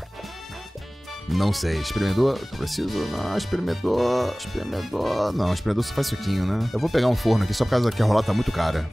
Não sei. Eu preciso. Não, espremedor. Espremedor. Não, espremedor só faz suquinho, né? Eu vou pegar um forno aqui só por causa que a rolada tá muito cara.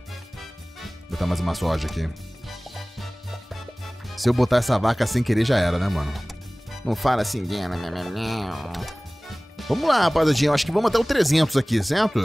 Vou botar mais uma soja aqui. Se eu botar essa vaca sem querer, já era, né, mano? Não fala assim. Vamos lá, rapaziadinha. Eu acho que vamos até o 300 aqui, certo?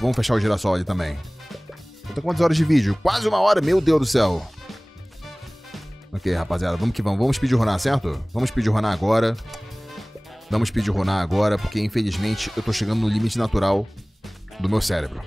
Vamos fechar o girassol ali também. Falta quantas horas de vídeo? Quase uma hora, meu Deus do céu. Ok, rapaziada, vamos que vamos. Vamos speedrunar, certo? Vamos speedrunar agora. Vamos speedrunar agora, porque infelizmente eu tô chegando no limite natural do meu cérebro.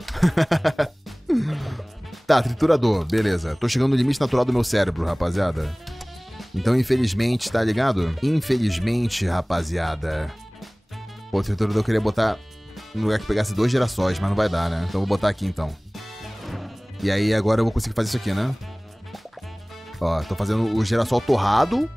tá, triturador, beleza. Tô chegando no limite natural do meu cérebro, rapaziada. Então, infelizmente, tá ligado? Infelizmente, rapaziada. Pô, o triturador eu queria botar no lugar que pegasse dois girassóis, mas não vai dar, né? Então vou botar aqui, então. E aí agora eu vou conseguir fazer isso aqui, né? Ó, tô fazendo o girassol torrado.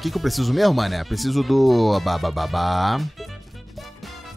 Que, que eu preciso mesmo, mané? Preciso do... Babababá.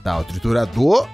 Tá, o triturador.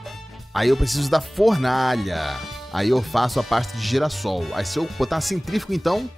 Aí eu preciso da fornalha. Aí eu faço a pasta de girassol. Aí se eu botar centrífugo, então...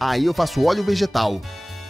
Aí eu faço óleo vegetal.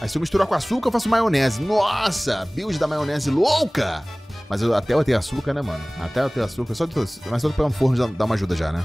Aí se eu misturar com açúcar, eu faço maionese. Nossa, build da maionese louca! Mas eu, até eu ter açúcar, né, mano? Até eu ter açúcar. Só mas só pegar um forno já dá uma ajuda já, né?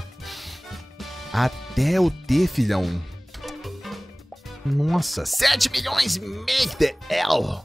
Até eu ter, filhão. Nossa, 7 milhões make L.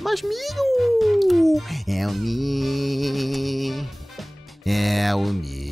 Mas milho! É o mi. É o mi.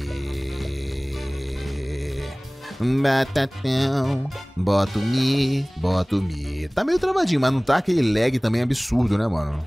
Batatão. Bota o mi. Bota o mi. Tá meio travadinho, mas não tá aquele lag também absurdo, né, mano?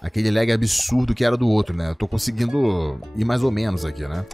Aquele lag absurdo que era do outro, né? Eu tô conseguindo ir mais ou menos aqui, né?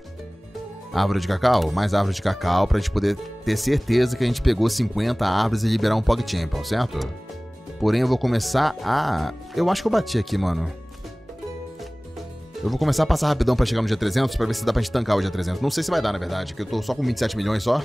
árvore de cacau, mais árvore de cacau, pra gente poder ter certeza que a gente pegou 50 árvores e liberar um Pog Champion, certo? Porém, eu vou começar a... Eu acho que eu bati aqui, mano. Eu vou começar a passar rapidão pra chegar no dia 300, pra ver se dá pra gente tancar o dia 300. Não sei se vai dar, na verdade, que eu tô só com 27 milhões só.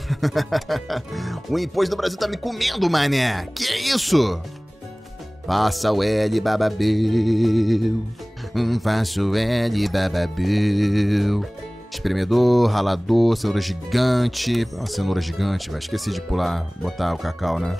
o imposto do Brasil tá me comendo, mané! Que isso? Faça o L, bababeu. Faça o L, bababeu. Espremedor, ralador, cenoura gigante. Uma cenoura gigante, velho. Esqueci de pular, botar o cacau, né?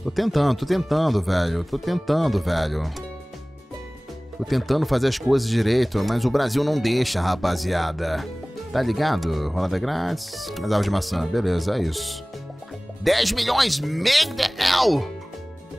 Tô tentando, tô tentando, velho. Tô tentando, velho. Tô tentando fazer as coisas direito, mas o Brasil não deixa, rapaziada. Tá ligado? Rolada grátis. Mais árvore de maçã. Beleza, é isso. 10 milhões, Mendel!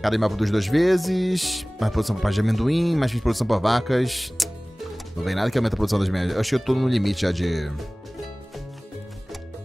Cada animal produz duas vezes. Mais produção para de amendoim, mais produção para vacas. Não vem nada que aumenta a produção das minhas. Eu acho que eu tô no limite já de.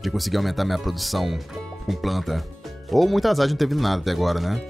De conseguir aumentar minha produção com planta. Ou muito azar de não ter vindo nada até agora, né?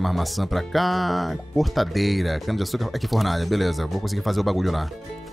Mais maçã pra cá. Cortadeira. Cana de açúcar. Aqui, fornalha. Beleza. Vou conseguir fazer o bagulho lá.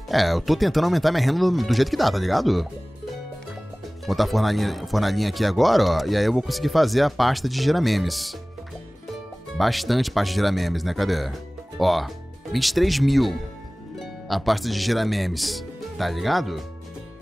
É, eu tô tentando aumentar minha renda do, do jeito que dá, tá ligado? Botar a fornalhinha, fornalhinha aqui agora, ó. E aí eu vou conseguir fazer a pasta de giramemes. Bastante pasta de giramemes, né? Cadê? Ó, 23 mil a pasta de giramemes. Tá ligado?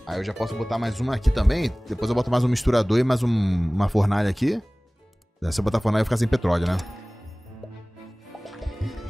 Aí eu já posso botar mais uma aqui também. Depois eu boto mais um misturador e mais um, uma fornalha aqui. Se eu botar fornalha, vai ficar sem petróleo, né?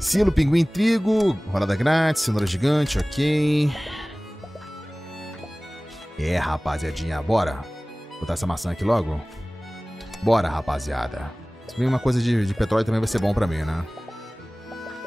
Silo, pinguim, trigo, rolada grátis, cenoura gigante, ok. É, rapaziadinha, bora. Botar essa maçã aqui logo. Bora, rapaziada. Se vem uma coisa de, de, petróleo também vai ser bom pra mim, né?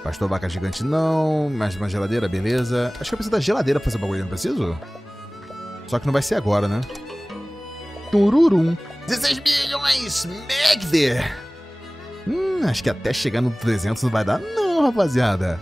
Pastor vaca gigante não, mais uma geladeira, beleza. Acho que eu preciso da geladeira pra fazer o bagulho, não preciso? Só que não vai ser agora, né? Tururum. 16 milhões, Megder! Hum, acho que até chegar no 300 não vai dar não, rapaziada.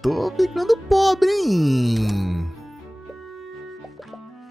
Tô ficando pobre, hein?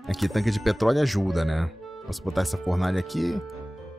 Aqui, tanque de petróleo ajuda, né? Posso botar essa fornalha aqui.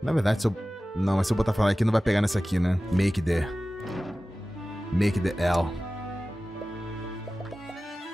Na verdade, se eu... Não, mas se eu botar a fornalha aqui, não vai pegar nessa aqui, né? Make the... Make the L.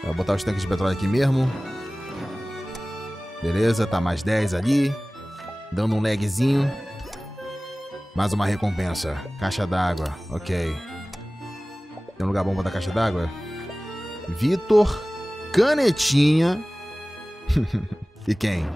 Vou botar os tanques de petróleo aqui mesmo. Beleza, tá mais 10 ali. Dando um lagzinho. Mais uma recompensa. Caixa d'água. Ok. Tem um lugar bom pra dar caixa d'água? Vitor Canetinha. e quem?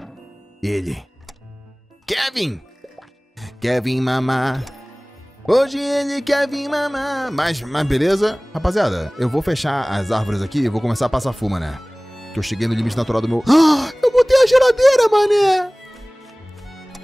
Ele. Kevin! Kevin Mamá. Hoje ele quer vir mamar. Mas, mas beleza. Rapaziada, eu vou fechar as árvores aqui e vou começar a passar fuma, né? Que eu cheguei no limite natural do meu... Ah, eu botei a geladeira, mané!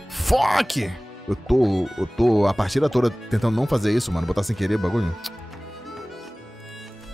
Fuck! Eu tô, eu tô a partida toda tentando não fazer isso, mano. Botar sem querer o bagulho.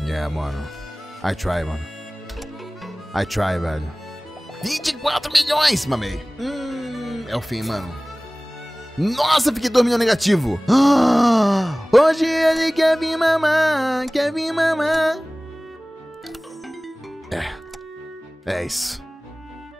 Yeah, mano. I try, mano. I try, velho. 24 milhões, mamei. Hum, é o fim, mano. Nossa, fiquei 2 milhões negativo. Ah, hoje ele quer vir mamar, quer vir mamar. É. É isso.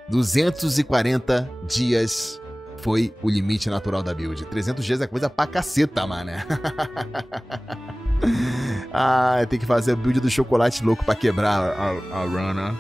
240 dias foi o limite natural da build. 300 dias é coisa pra caceta, mano. ah, tem que fazer a build do chocolate louco pra quebrar a, a run, né?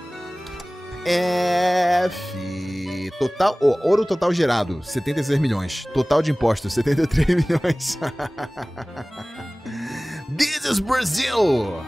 F. Total. Oh, ouro total gerado, 76 milhões. Total de impostos, 73 milhões. This is Brazil!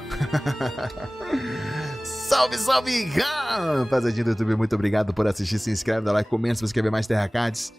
salve, salve! Rapaziadinha do YouTube, muito obrigado por assistir. Se inscreve, dá like, comenta se você quer ver mais Terra Cards.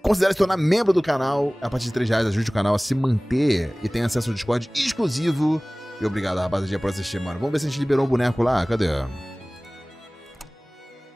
Considere se tornar membro do canal. A partir de 3 reais ajude o canal a se manter e tem acesso ao Discord exclusivo. E obrigado, rapaziada, por assistir, mano. Vamos ver se a gente liberou o boneco lá. Cadê?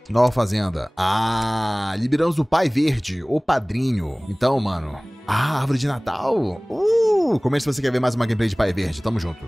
Nova Fazenda. Ah, liberamos o Pai Verde, o padrinho. Então, mano. Ah, árvore de Natal. Uh, comente se você quer ver mais uma gameplay de Pai Verde. Tamo junto.